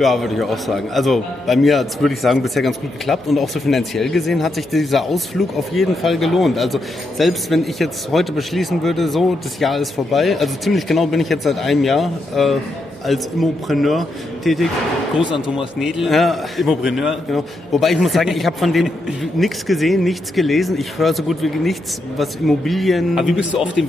Ja, würde ich auch sagen. Also bei mir hat es, würde ich sagen, bisher ganz gut geklappt und auch so finanziell gesehen hat sich dieser Ausflug auf jeden Fall gelohnt. Also selbst wenn ich jetzt heute beschließen würde, so, das Jahr ist vorbei, also ziemlich genau bin ich jetzt seit einem Jahr äh, als Immopreneur tätig. Gruß an Thomas Nedel, ja, Immopreneur. Genau. Wobei ich muss sagen, ich habe von dem nichts gesehen, nichts gelesen. Ich höre so gut wie nichts, was Immobilien... Aber wie bist du auf den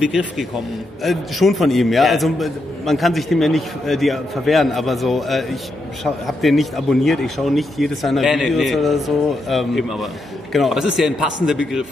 Begriff gekommen? Äh, schon von ihm, ja. ja. Also man kann sich dem ja nicht äh, dir verwehren, aber so, äh, ich habe den nicht abonniert, ich schaue nicht jedes seiner nee, Videos nee, nee. oder so. Ähm, Eben aber. Genau. Aber es ist ja ein passender Begriff.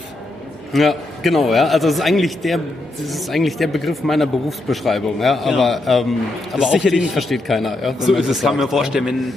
Ja, genau, ja. Also es ist eigentlich der, das ist eigentlich der Begriff meiner Berufsbeschreibung, ja. Aber, ja. Ähm, aber auch sicherlich den versteht keiner. Ja, so ist es, kann man mir vorstellen, wenn,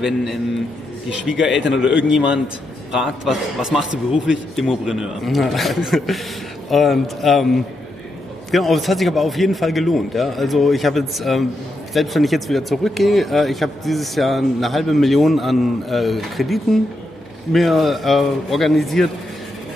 wenn in, die Schwiegereltern oder irgendjemand fragt, was, was machst du beruflich? Immopreneur. Und ähm, genau, es hat sich aber auf jeden Fall gelohnt. Ja? Also ich habe jetzt, ähm, selbst wenn ich jetzt wieder zurückgehe, äh, ich habe dieses Jahr eine halbe Million an äh, Krediten mir äh, organisiert.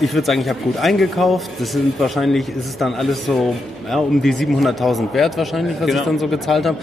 Ich würde sagen, ich habe gut eingekauft. Das sind wahrscheinlich, ist es dann alles so ja, um die 700.000 wert wahrscheinlich, was Genau. ich dann so gezahlt habe.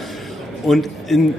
Und in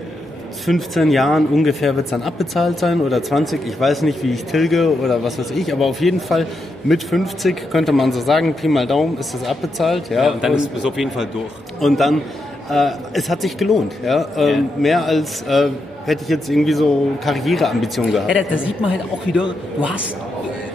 15 Jahren ungefähr wird es dann abbezahlt sein oder 20. Ich weiß nicht, wie ich tilge oder was weiß ich, aber auf jeden Fall mit 50 könnte man so sagen, Pi mal Daumen ist das abbezahlt. Ja, Ja, und dann ist es auf jeden Fall durch. und dann, äh, es hat sich gelohnt. Ja? Ähm, Mehr als äh, hätte ich jetzt irgendwie so Karriereambitionen gehabt. Ja, da, da sieht man halt auch wieder, du hast,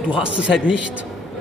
du hast es halt nicht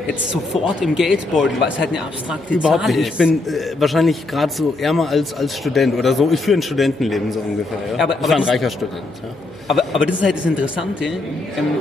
jetzt sofort im Geldbeutel, weil es halt eine abstrakte Überhaupt Zahl nicht. Ich ist. bin äh, wahrscheinlich gerade so ärmer als, als Student oder so. Ich führe ein Studentenleben so ungefähr. Ja? Aber- ich aber war ein das- reicher Student. Ja. Aber, aber das ist halt das Interessante, ähm,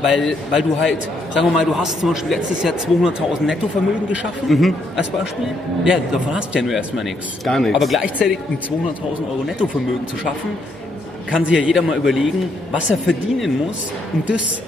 weil, weil du halt, sagen wir mal, du hast zum Beispiel letztes Jahr 200.000 Nettovermögen geschaffen, als Beispiel. Ja, davon hast du ja nur erstmal nichts. Mhm. Gar nichts. Aber gleichzeitig um 200.000 Euro Nettovermögen zu schaffen, kann sich ja jeder mal überlegen, was er verdienen muss, um das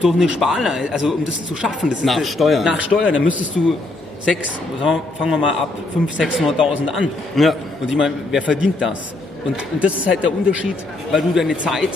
durch eine Sparleistung, also um das zu schaffen. Das ist Nach eine- Steuern. Nach Steuern, dann müsstest du sechs, fangen wir mal ab 500.000, 600.000 an. Ja. Und ich meine, wer verdient das? Und, und das ist halt der Unterschied, weil du deine Zeit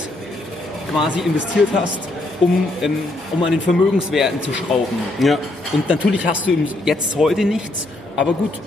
quasi investiert hast, um, ähm, um an den Vermögenswerten zu schrauben. Ja. Und natürlich hast du jetzt heute nichts, aber gut,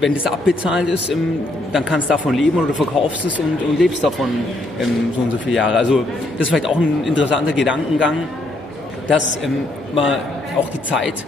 wenn das abbezahlt ist, ähm, dann kannst du davon leben oder du verkaufst es und, und lebst davon ähm, so und so viele Jahre. Also das ist vielleicht auch ein interessanter Gedankengang, dass ähm, man auch die Zeit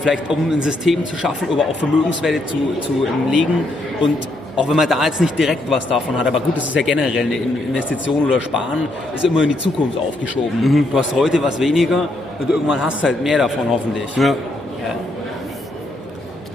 vielleicht um ein System zu schaffen, aber auch Vermögenswerte zu, zu legen und auch wenn man da jetzt nicht direkt was davon hat, aber gut, das ist ja generell eine In- Investition oder Sparen, ist immer in die Zukunft aufgeschoben. Du hast heute was weniger und irgendwann hast du halt mehr davon hoffentlich. ja. Ja.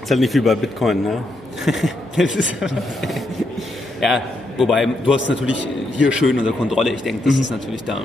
Ist halt nicht wie bei Bitcoin, ne? Ja, wobei du hast natürlich hier schön unter Kontrolle. Ich denke, das ist natürlich da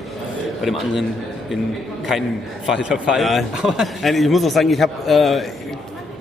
bei dem anderen in keinem Fall der Fall. Ja. Ich muss auch sagen, ich habe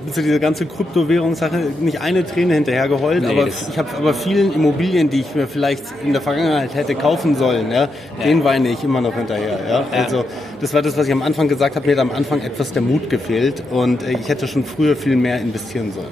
äh, zu dieser ganze Kryptowährungssache nicht eine Träne hinterher geheult, Nee, aber ich habe aber vielen Immobilien, die ich mir vielleicht in der Vergangenheit hätte kaufen sollen, ja, den weine ich immer noch hinterher. Ja? Also das war das, was ich am Anfang gesagt habe, mir hat am Anfang etwas der Mut gefehlt und äh, ich hätte schon früher viel mehr investieren sollen.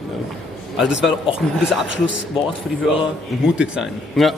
Also das war auch ein gutes Abschlusswort für die Hörer. Mutig sein. Ja,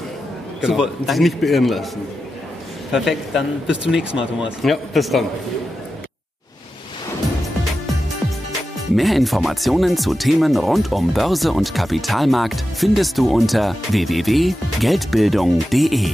genau. Super, Und sich nicht beirren lassen. Perfekt, dann bis zum nächsten Mal, Thomas. Ja, bis dann. Mehr Informationen zu Themen rund um Börse und Kapitalmarkt findest du unter www.geldbildung.de.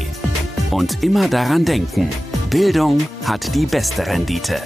Und immer daran denken, Bildung hat die beste Rendite.